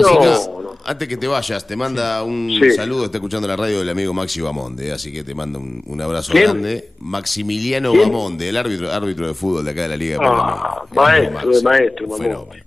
antes que te vayas, te manda un Sí. saludo, está escuchando la radio del amigo Maxi Bamonde, así que te manda un, un abrazo ¿Quién? grande. Maximiliano ¿Quién? Bamonde, el árbitro, árbitro de fútbol de acá de la Liga de Ah, maestro de Maxi, maestro, fenómeno.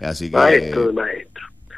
Así que, Maestro de maestro.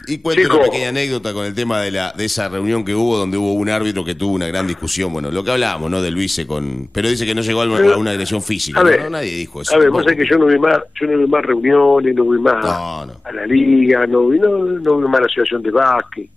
Y cuento una pequeña anécdota con el tema de la de esa reunión que hubo donde hubo un árbitro que tuvo una gran discusión, bueno, lo que hablábamos, ¿no? De Luise con pero dice que no llegó a una, a una agresión física, a ¿no? ver, No, nadie dijo eso. A ver, vos sabés que yo no vi más, yo no vi más reuniones, no vi más No, no. a la liga, no vi, no, no vi más la asociación de básquet.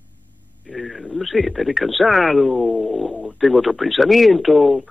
Eh, no sé, estaré cansado, tengo otro pensamiento,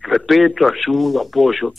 respeto, ayudo, apoyo.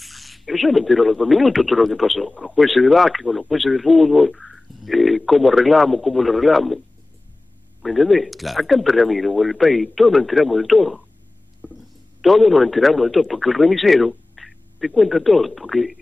Pero yo me entero a los dos minutos todo lo que pasó, con los jueces de básquet, con los jueces de fútbol, eh, cómo arreglamos, cómo lo arreglamos. ¿Me entendés? Acá en Pergamino o en el país, todos nos enteramos de todo. Todos nos enteramos de todo, porque el remisero te cuenta todo, porque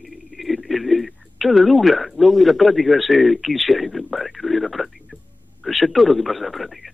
el- el- el- yo de Douglas no vi la práctica hace 15 años, que no vi la práctica. Pero sé todo lo que pasa en la práctica.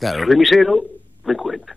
Claro. El remisero me cuenta.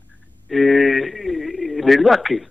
Eh, en el básquet,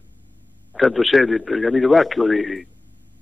tanto sea del Pergamino Básquet o de,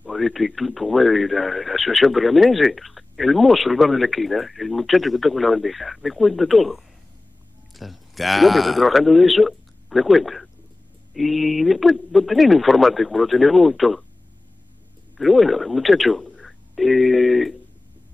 o de este club como es de la, la Asociación Pergaminense, el mozo del bar de la esquina, el muchacho que toca la bandeja, me cuenta todo. El hombre está trabajando de eso, me cuenta. Y después vos tenés un informante como lo tenés vos y todo. Pero bueno, muchacho, eh,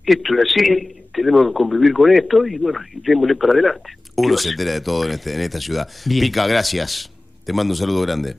esto es así, tenemos que convivir con esto y bueno, y démosle para adelante. Uno se entera de todo en, este, en esta ciudad. Pica, gracias. Te mando un saludo grande.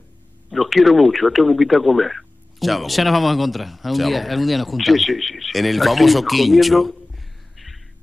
Los quiero mucho, los tengo que invitar a comer. Ya nos vamos a encontrar. Algún, día, algún día nos juntamos. sí, sí. sí. En el Aquí famoso quincho. comiendo,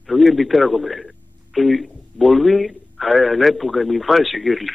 Lo voy a invitar a comer. Estoy- volví a, a la época de mi infancia, que es el,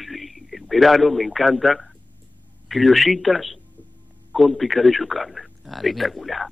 el verano, me encanta. Criollitas con picadillo y carne. Espectacular.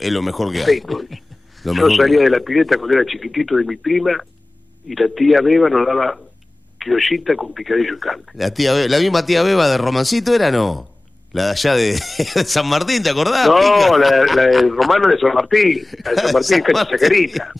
Es lo mejor que hay. Sí, pues. Yo que salía de la pileta cuando era chiquitito de mi prima y la tía Beba nos daba criollita con picadillo y carne. La tía la misma tía Beba de Romancito era no. La de allá de, de San Martín, ¿te acordás? No, la, la del romano de San Martín, la de San Martín, Cancha Chacarita.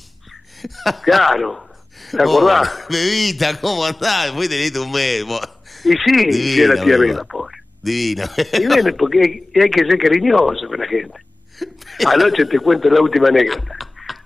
Claro, ¿te acordás? Oh, bebita, ¿cómo andás? Fuiste listo un mes. vos. Y sí, y era tía Beba. Pobre. Divino. Y bueno, porque hay, hay que ser cariñoso con la gente. Anoche te cuento la última anécdota.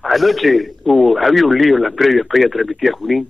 Anoche hubo, había un lío en las previas para ir a transmitir a Junín.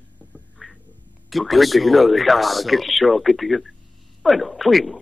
porque viste que no ¿Qué pasó? qué sé yo, qué te- qué- Bueno, fuimos.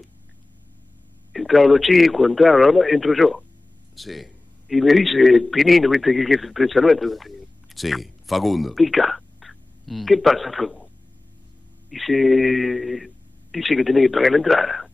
Entraron los chicos, entraron, ¿no? entro yo. Sí, Y me dice Pinino, viste que es jefe de prensa nuestro, sí, Facundo. pica. ¿Qué pasa, Flaco? Dice, dice que tenés que pagar la entrada.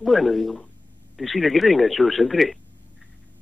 Bueno, digo, decirle que venga, yo los entré.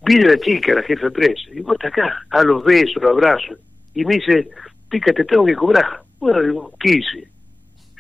Viene la chica, la jefa de prensa, y vos estás acá, a los besos, los abrazos. Y me dice, pica, te tengo que cobrar. Bueno, digo, ¿qué hice?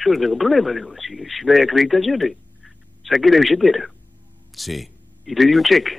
Yo no tengo problema, digo, si, si no hay acreditaciones, saqué la billetera Sí. y le di un cheque.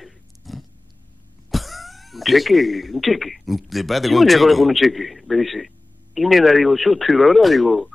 Un cheque, un cheque. Le pagaste ¿Y con con un cheque? Me dice. Y nena, digo, yo estoy la verdad, digo,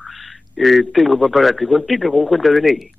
eh, tengo para pagarte con pica con cuenta de DNI.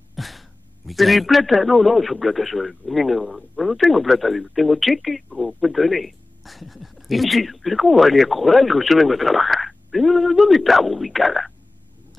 Pero ¿y plata? No, no, yo plata yo. No, no, tengo plata, digo, tengo cheque o cuenta de DNI. Y me dice, pero ¿cómo venía a cobrar? Digo, yo vengo a trabajar. ¿dónde estaba ubicada?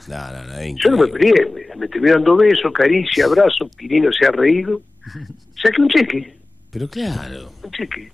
No, no, no, Yo no me peleé, me, me dando besos, caricia, abrazos, Pirino se ha reído. Saqué un cheque, Pero claro, un cheque.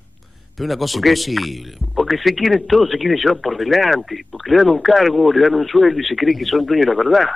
pero una cosa Porque- imposible. Porque se quieren, todos se quieren llevar por delante, porque le dan un cargo, le dan un sueldo y se creen que son dueños de la verdad.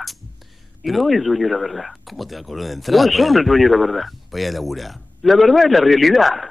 Y no es dueño de la verdad. ¿Cómo te va a cobrar de entrada? No son el dueño de la verdad. Voy a laburar. La verdad es la realidad.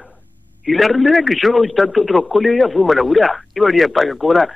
Y la realidad es que yo y tantos otros colegas fuimos a laburar. Iba a venir a pagar, a cobrar,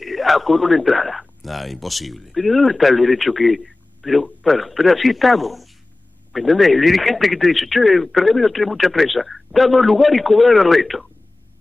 eh, a cobrar una entrada. Nada, imposible. Pero ¿dónde está el derecho que...? Pero, bueno, pero así estamos. ¿Me entendés? El dirigente que te dice, che, Pergamino tiene mucha presa, danos lugar y cobrar el resto.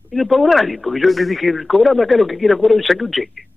Y no pagó nadie, porque yo le dije, cobrame acá lo que quiera cobrar y saqué un cheque.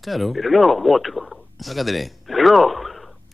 Claro. Pero no, otro. Acá tenés. Pero no,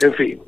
en fin.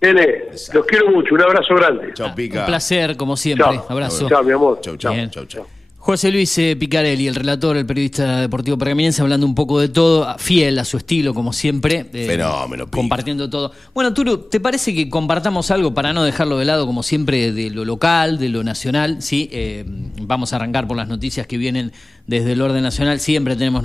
Nene, los quiero mucho, un abrazo grande. Chao, pica. Un placer, como siempre. Chao. Abrazo. Chao, mi amor. Chau, chau, Bien. chau, chau. José Luis eh, Picarelli, el relator, el periodista deportivo pergaminense, hablando un poco de todo, fiel a su estilo, como siempre. eh, Fenómeno, Pica. Compartiendo todo. Bueno, Turu, ¿te parece que compartamos algo para no dejarlo de lado, como siempre, de lo local, de lo nacional? Sí, eh, vamos a arrancar por las noticias que vienen desde el orden nacional. Siempre tenemos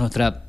nuestra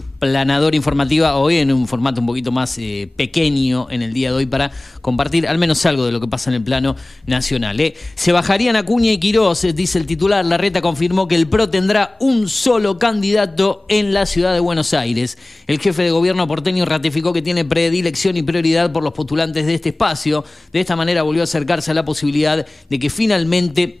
planadora informativa, hoy en un formato un poquito más eh, pequeño en el día de hoy para compartir al menos algo de lo que pasa en el plano nacional. ¿eh? Se bajarían Acuña y Quirós, eh, dice el titular. La reta confirmó que el PRO tendrá un solo candidato en la ciudad de Buenos Aires. El jefe de gobierno porteño ratificó que tiene predilección y prioridad por los postulantes de este espacio. De esta manera volvió a acercarse a la posibilidad de que finalmente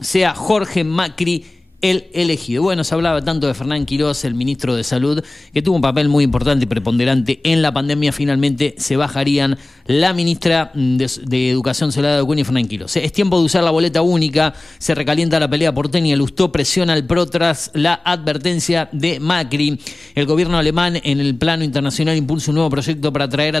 sea Jorge Macri el elegido. Bueno, se hablaba tanto de Fernán Quirós, el ministro de Salud, que tuvo un papel muy importante y preponderante en la pandemia. Finalmente se bajarían la ministra de, Educación, Celada de y Fernán Quirós. Es tiempo de usar la boleta única. Se recalienta la pelea porteña. Lustó presiona al PRO tras la advertencia de Macri. El gobierno alemán en el plano internacional impulsa un nuevo proyecto para atraer a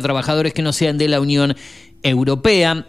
trabajadores que no sean de la Unión Europea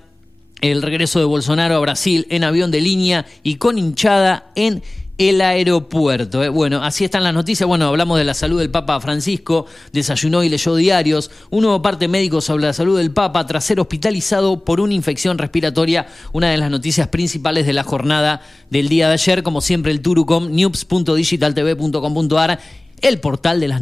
el regreso de Bolsonaro a Brasil en avión de línea y con hinchada en el aeropuerto. ¿eh? Bueno, así están las noticias. Bueno, hablamos de la salud del Papa Francisco, desayunó y leyó diarios. Un nuevo parte médico sobre la salud del Papa tras ser hospitalizado por una infección respiratoria. Una de las noticias principales de la jornada del día de ayer. Como siempre, el Turucom, news.digitaltv.com.ar, el portal de las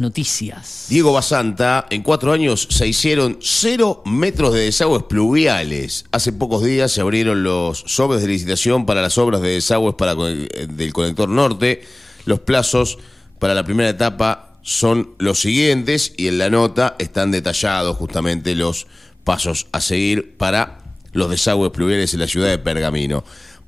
noticias. Diego Basanta, en cuatro años se hicieron cero metros de desagües pluviales. Hace pocos días se abrieron los sobres de licitación para las obras de desagües para, eh, del conector norte. Los plazos para la primera etapa son los siguientes y en la nota están detallados justamente los pasos a seguir para los desagües pluviales en la ciudad de Pergamino.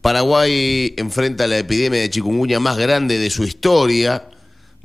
Paraguay enfrenta la epidemia de chikungunya más grande de su historia.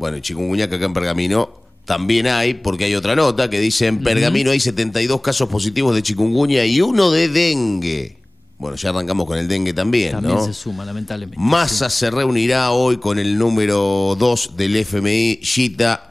Bueno, y chikungunya que acá en Pergamino también hay, porque hay otra nota que dice en Pergamino hay 72 casos positivos de chikungunya y uno de dengue. Bueno, ya arrancamos con el dengue también, También ¿no? se suma, lamentablemente. Massa se reunirá hoy con el número 2 del FMI, Gita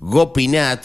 Gopinath,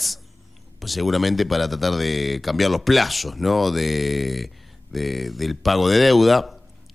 pues seguramente para tratar de cambiar los plazos, ¿no? De, de- del pago de deuda.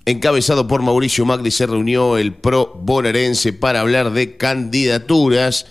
Encabezado por Mauricio Macri, se reunió el pro bonaerense para hablar de candidaturas.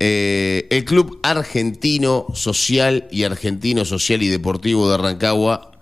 Eh, el Club Argentino Social y Argentino Social y Deportivo de Rancagua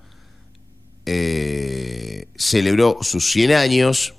eh, celebró sus 100 años.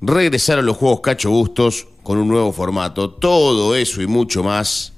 Regresaron los Juegos Cacho Bustos con un nuevo formato. Todo eso y mucho más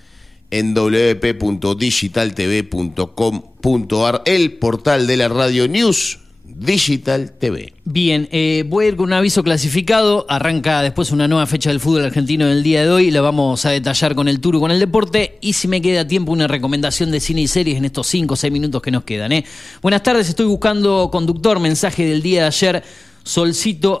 en www.digitaltv.com.ar, el portal de la radio News Digital TV. Bien, eh, voy a ir con un aviso clasificado. Arranca después una nueva fecha del fútbol argentino del día de hoy. La vamos a detallar con el tour con el deporte. Y si me queda tiempo, una recomendación de cine y series en estos 5 o 6 minutos que nos quedan. ¿eh? Buenas tardes, estoy buscando conductor. Mensaje del día de ayer. Solcito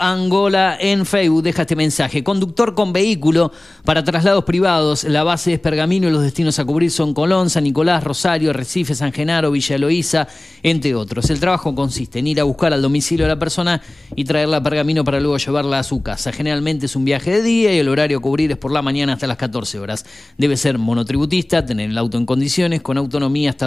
Angola en Facebook deja este mensaje. Conductor con vehículo para traslados privados. La base es Pergamino y los destinos a cubrir son Colón, San Nicolás, Rosario, Recife, San Genaro, Villa Eloísa, entre otros. El trabajo consiste en ir a buscar al domicilio de la persona y traerla a Pergamino para luego llevarla a su casa. Generalmente es un viaje de día y el horario a cubrir es por la mañana hasta las 14 horas. Debe ser monotributista, tener el auto en condiciones, con autonomía hasta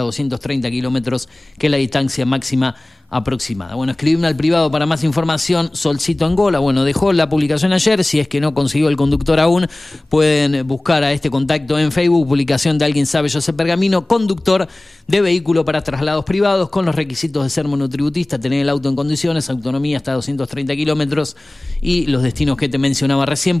230 kilómetros, que es la distancia máxima aproximada. Bueno, escribirme al privado para más información. Solcito Angola. Bueno, dejó la publicación ayer, si es que no consiguió el conductor aún, pueden buscar a este contacto en Facebook, publicación de Alguien Sabe José Pergamino, conductor de vehículo para traslados privados con los requisitos de ser monotributista, tener el auto en condiciones, autonomía hasta 230 kilómetros y los destinos que te mencionaba recién,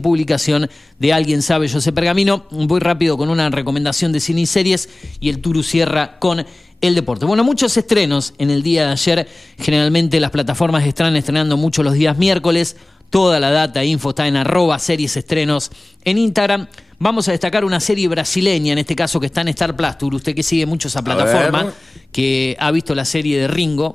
publicación de Alguien Sabe José Pergamino. Voy rápido con una recomendación de cine y series y el Turu cierra con el deporte. Bueno, muchos estrenos en el día de ayer. Generalmente las plataformas están estrenando mucho los días miércoles. Toda la data e info está en arroba series estrenos en Instagram. Vamos a destacar una serie brasileña, en este caso que está en Star Plus. Tour, usted que sigue mucho esa plataforma, que ha visto la serie de Ringo.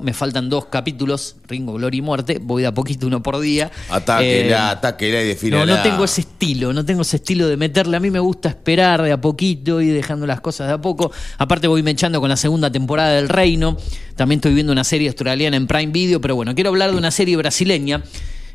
Me faltan dos capítulos, Ringo, Gloria y Muerte. Voy de a poquito, uno por día. Atáquela, Eh, atáquela y no, no tengo ese estilo, no tengo ese estilo de meterle. A mí me gusta esperar de a poquito y dejando las cosas de a poco. Aparte voy mechando con la segunda temporada del Reino. También estoy viendo una serie australiana en Prime Video, pero bueno, quiero hablar de una serie brasileña.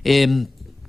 Eh,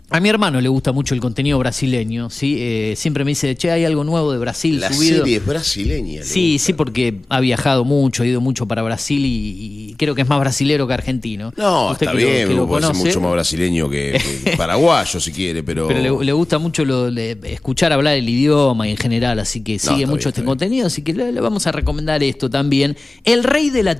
a mi hermano le gusta mucho el contenido brasileño, ¿sí? Eh, siempre me dice, che, hay algo nuevo de Brasil La subido. serie es brasileña. le Sí, sí, porque ha viajado mucho, ha ido mucho para Brasil y, y creo que es más brasilero que argentino. No, Usted está que lo- bien, que lo puede ser mucho más brasileño que, que paraguayo si quiere, pero. Pero le, le gusta mucho lo- le- escuchar hablar el idioma y en general, así que sigue mucho bien, este contenido, así que le, le vamos a recomendar esto también. El Rey de la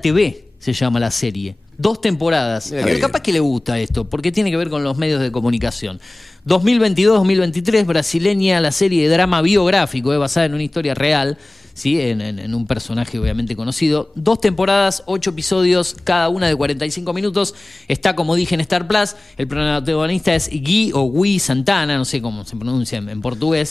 TV se llama la serie. Dos temporadas. Mira A ver, capaz que le gusta esto, porque tiene que ver con los medios de comunicación. 2022-2023, brasileña, la serie de drama biográfico, eh, basada en una historia real, ¿sí? En, en- en un personaje obviamente conocido. Dos temporadas, ocho episodios, cada una de 45 minutos. Está, como dije, en Star Plus. El protagonista es Gui o Gui Santana, no sé cómo se pronuncia en, en portugués.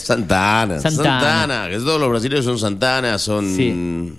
Santana, Santana. Santana. que todos los brasileños son Santana, son. Sí.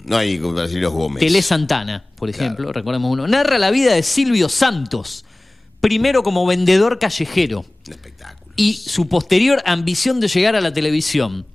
No hay brasileños Gómez. Tele Santana, por ejemplo, recordemos uno. Narra la vida de Silvio Santos, primero como vendedor callejero. Y su posterior ambición de llegar a la televisión.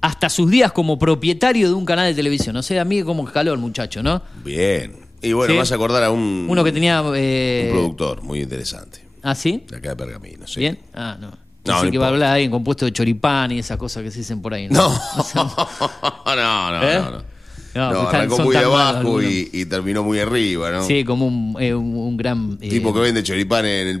Hasta sus días como propietario de un canal de televisión. O sea, a mí como calor el muchacho, ¿no? Bien. Y bueno, Sí. vas a acordar a un, Uno que tenía. eh, un productor muy interesante. ¿Ah, sí? De acá de Pergamino, sí. ¿Bien? Ah, no. No, no que va a hablar de alguien compuesto de choripán y esas cosas que se dicen por ahí. No, O sea, no, no, ¿Eh? no. no. No, No, están- arrancó son muy abajo y, y terminó muy arriba, ¿no? Sí, como un, eh, un, un gran. eh, Tipo que vende choripán en el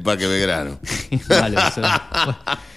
Parque Belgrano. Eso. Bueno.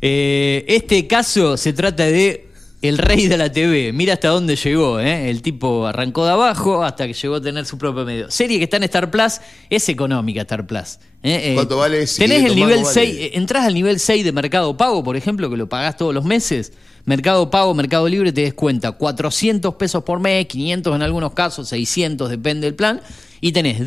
Este caso se trata de el rey de la TV. Mira hasta dónde llegó. ¿eh? El tipo arrancó de abajo hasta que llegó a tener su propio medio. Serie que está en Star Plus es económica Star Plus. ¿eh? Eh, ¿Cuánto vale? Tenés el 500 nivel mangos 6, vale. eh, entrás al nivel 6 de Mercado Pago, por ejemplo, que lo pagás todos los meses. Mercado Pago, Mercado Libre te descuenta 400 pesos por mes, 500 en algunos casos, 600, depende del plan. Y tenés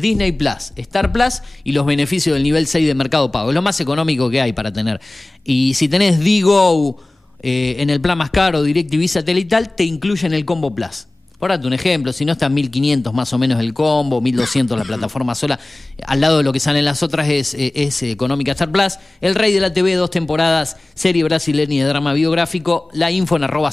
Disney Plus, Star Plus y los beneficios del nivel 6 de Mercado Pago. Es lo más económico que hay para tener. Y si tenés Digo eh, en el plan más caro, DirecTV satelital, te incluyen el Combo Plus. Por darte un ejemplo, si no está en 1500 más o menos el combo, 1200 la plataforma sola, al lado de lo que salen las otras es, eh, es Económica Star Plus. El Rey de la TV, dos temporadas, serie brasileña de drama biográfico. La info en arroba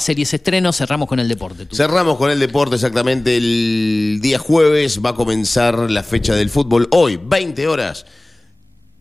series estrenos. Cerramos con el deporte. Cerramos con el deporte exactamente el día jueves. Va a comenzar la fecha del fútbol. Hoy, 20 horas.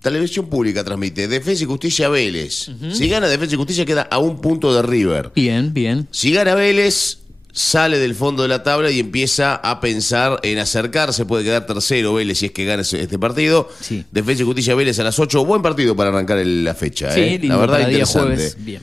Televisión Pública transmite Defensa y Justicia Vélez. Si gana Defensa y Justicia queda a un punto de River. Bien, bien. Si gana Vélez, sale del fondo de la tabla y empieza a pensar en acercarse. Puede quedar tercero Vélez si es que gana este partido. Defensa y Justicia Vélez a las 8. Buen partido para arrancar el- la fecha. Sí, ¿eh? lindo La verdad, para día interesante. jueves. Bien.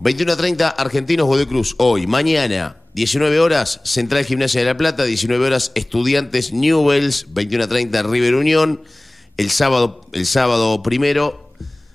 21 a 30, Argentinos Godoy Cruz. Hoy, mañana, 19 horas, Central Gimnasia de la Plata. 19 horas, Estudiantes Newells. 21 a 30, River Unión. El sábado, el sábado primero,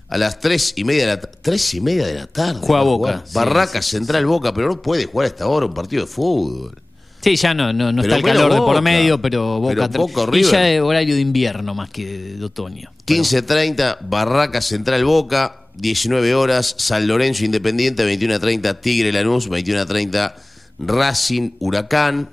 a las 3 y media de la, tres y media de la tarde. Juega Boca, sí, Barracas, Central Boca, pero no puede jugar a esta hora un partido de fútbol. Sí, ya no, no, no está el calor de por medio, pero Boca. Pero Boca o y River. ya de horario de invierno más que de, de otoño. 15.30, Barracas Central Boca, 19 horas, San Lorenzo Independiente, 21 a 30, Tigre Lanús, 21 a 30, Racing Huracán.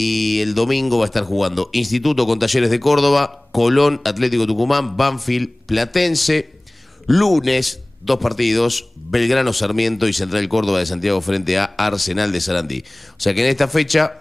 Y el domingo va a estar jugando Instituto con Talleres de Córdoba, Colón Atlético Tucumán, Banfield Platense. Lunes, dos partidos, Belgrano Sarmiento y Central Córdoba de Santiago frente a Arsenal de Sarandí. O sea que en esta fecha,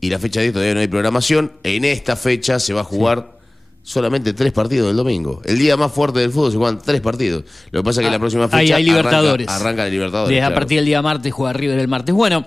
y la fecha de todavía no hay programación, en esta fecha se va a jugar solamente tres partidos del domingo. El día más fuerte del fútbol se juegan tres partidos. Lo que pasa es que la próxima fecha Ahí hay arranca- Libertadores. Arranca, la Libertadores. Desde a partir del día martes juega River el martes. Bueno,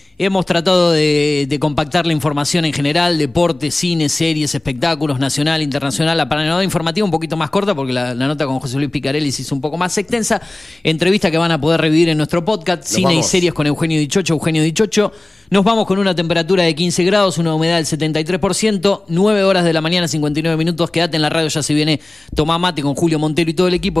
Hemos tratado de, de compactar la información en general, deporte, cine, series, espectáculos, nacional, internacional. La panorama informativa un poquito más corta porque la, la nota con José Luis Picarelli se hizo un poco más extensa. Entrevista que van a poder revivir en nuestro podcast, Cine vamos. y series con Eugenio Dichocho. Eugenio Dichocho. Nos vamos con una temperatura de 15 grados, una humedad del 73%, 9 horas de la mañana, 59 minutos. Quédate en la radio, ya se viene Tomá Mate con Julio Montero y todo el equipo.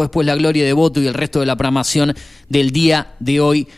Después la Gloria de Voto y el resto de la programación del día de hoy.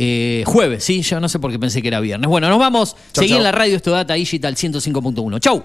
Eh, jueves, ¿sí? Yo no sé por qué pensé que era viernes. Bueno, nos vamos. Chau, Seguí chau. en la radio, esto Data Digital 105.1. Chau.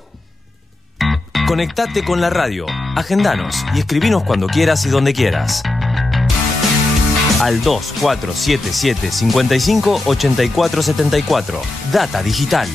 Conectate con la radio, agendanos y escribinos cuando quieras y donde quieras. Al 2477 55 84 74. Data Digital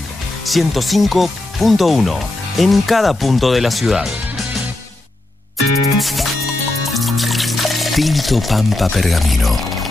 105.1. En cada punto de la ciudad. Tinto Pampa Pergamino,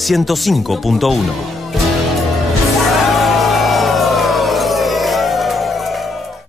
105.1.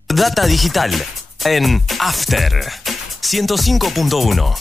Data Digital en After 105.1.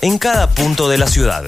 En cada punto de la ciudad.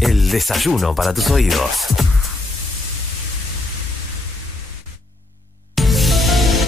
El desayuno para tus oídos.